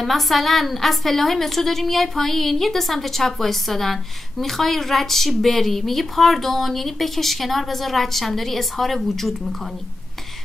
مثلا از پله های مترو داری میای پایین یه دو سمت چپ وایستادن. می‌خوای ردشی بری. میگی پاردون یعنی بکش کنار بذار ردشم. داری اظهار وجود می‌کنی.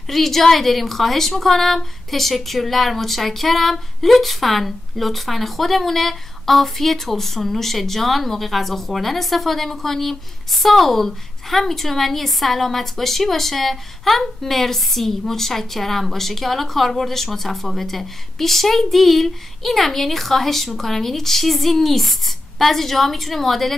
ریجای داریم. خواهش می‌کنم. تشکرلر متشکرم. لطفا لطفا خودمونه. آفیه تلسون نوش جان. موقع غذا خوردن استفاده می‌کنیم. ساول هم می‌تونه معنی سلامت باشی باشه هم مرسی متشکرم باشه که حالا کاربردش متفاوته. بیشه دیل اینم یعنی خواهش می‌کنم یعنی چیزی نیست. بعضی جاها می‌تونه معادل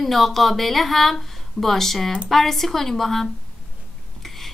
ناقابله هم باشه. بررسی کنیم با هم.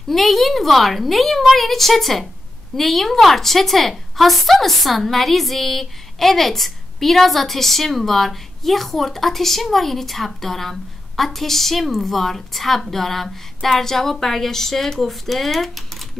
نین وار نین وار یعنی چته؟ نین وار چته؟ هستا mısın مریضی؟ Evet biraz ateşim var یه خورد آتشیم وار یعنی تب دارم. آتشیم وار تب دارم. در جواب برگشته گفته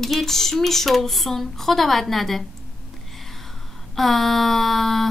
geçmiş olsun خدا بد نده.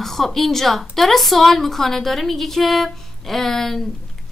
خب اینجا. داره سوال می‌کنه. داره میگه که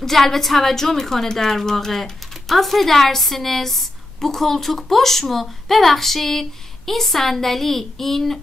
جلب توجه می‌کنه در واقع. Affedersiniz bu koltuk mu ببخشید این صندلی این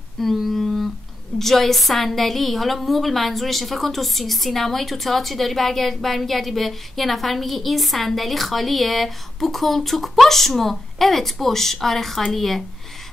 جای صندلی حالا مبل منظورشه فکر کن تو سینمایی تو تئاتری داری برمیگردی به یه نفر میگی این صندلی خالیه. bu koltuk boş mu evet boş آره خالیه.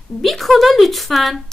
بی کلا لطفا.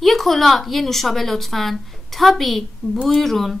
یه کلا یه نوشابه لطفا. تابی بویرون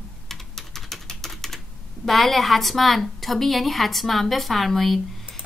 بله حتما. تابی یعنی حتما. بفرمایید.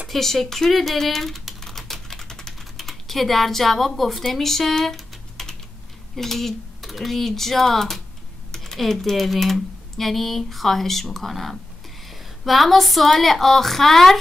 تشکر داریم که در جواب گفته میشه ریجا ادریم. یعنی خواهش می‌کنم. و اما سوال آخر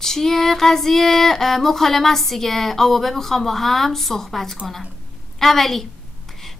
چیه قضیه؟ مکالمه است دیگه. آوابه می‌خوام با هم صحبت کنم. اولی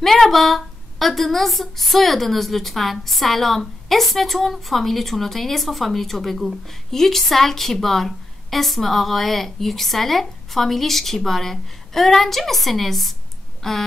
مرحبا adınız soyadınız lütfen سلام. اسمتون فامیلیتون لطفا. این اسم فامیلی تو بگو. yüksel kibar اسم آقای yüksele فامیلیش کیباره. Öğrenci misiniz?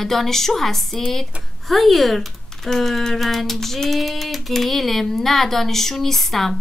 دانشجو هستید hayır öğrenci değilim. نه دانشجو نیستم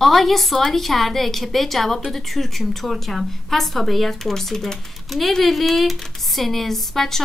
آقا یه سوالی کرده که به جواب داده ترکم ترکم پس تابعیت پرسیده نرلی سنیز بچه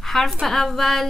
حرف اول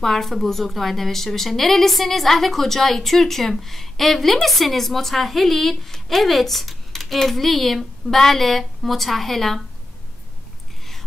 با حرف بزرگ باید نوشته بشه نرلیسiniz اهل کجایی ترکم evli misiniz? متحلید evet evliyim. بله متحلم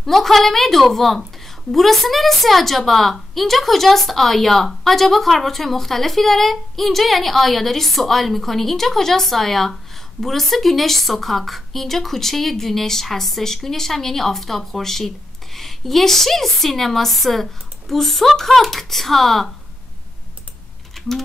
مکالمه دوم. burası neresi acaba اینجا کجاست آیا؟ عجبا کاربردهای مختلفی داره. اینجا یعنی آیا؟ داری سوال می‌کنی. اینجا کجاست آیا؟ burası güneş sokak اینجا کوچه گونش هستش. گونش هم یعنی آفتاب خورشید. sineması bu sokakta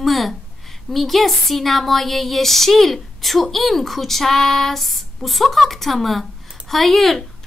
mı میگه سینمای یشیل تو این koça است. bu sokakta mı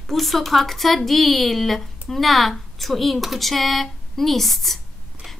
bu sokakta değil نه تو این کوچه نیست.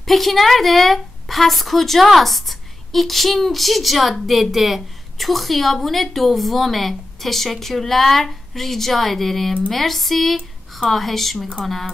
پکی nerede پس کجاست؟ ikinci caddede تو خیابون دومه. teşekkürler rica ederim مرسی خواهش می‌کنم.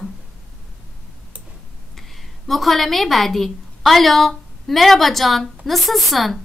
مکالمه بعدی. الو مرحبا جان. nasılsın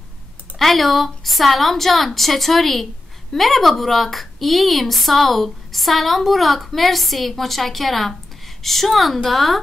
الو سلام جان. چطوری؟ مرحبا بوراک. ایم ساول سلام بوراک. مرسی. متشکرم. شو اندا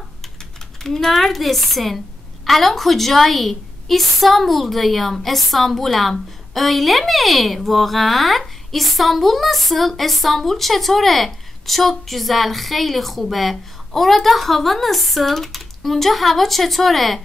نردسین الان کجایی؟ استانبول دایم استانبولم. اویله می واقعا؟ استانبول نسل. استانبول چطوره؟ چوک گزل خیلی خوبه. اورادا هوا نسل. اونجا هوا چطوره؟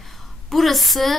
بورسی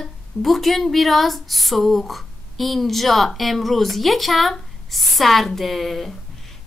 بگن بیراز. سوک. اینجا. امروز یکم سرده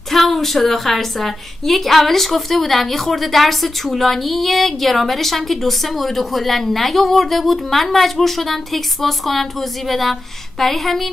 تموم شد آخر سر. یک اولش گفته بودم یه خورده درس طولانیه گرامرش هم که دو سه مورد کلا نیاورده بود. من مجبور شدم text باز کنم توضیح بدم. برای همین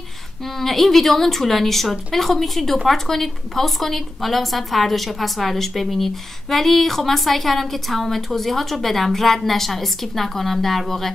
این ویدیومون طولانی شد. ولی خب می‌تونید دو part کنید pause کنید. حالا مثلا فرداش یا پس فرداش ببینید. ولی خب من سعی کردم که تمام توضیحات رو بدم. رد نشم skip نکنم در واقع.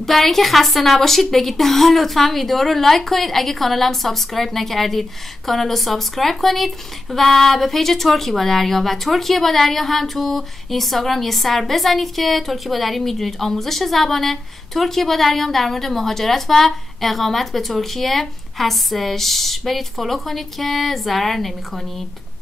برای اینکه خسته نباشید بگید به من لطفا ویدیو رو like کنید. اگه کانالم subscribe نکردید کانال رو subscribe کنید و به page ترکی با دریا و ترکیه با دریا هم تو اینستاگرام یه سر بزنید که ترکی با دریا می‌دونید آموزش زبانه. ترکیه با دریا هم در مورد مهاجرت و اقامت به ترکیه هستش. برید follow کنید که ضرر نمی کنید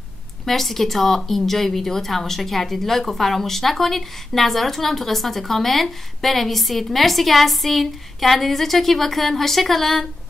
مرسی که تا اینجای ویدیو تماشا کردید. like و فراموش نکنید. نظراتونم تو قسمت کامنت بنویسید. مرسی که هستین. çok iyi bakın hoşçakalın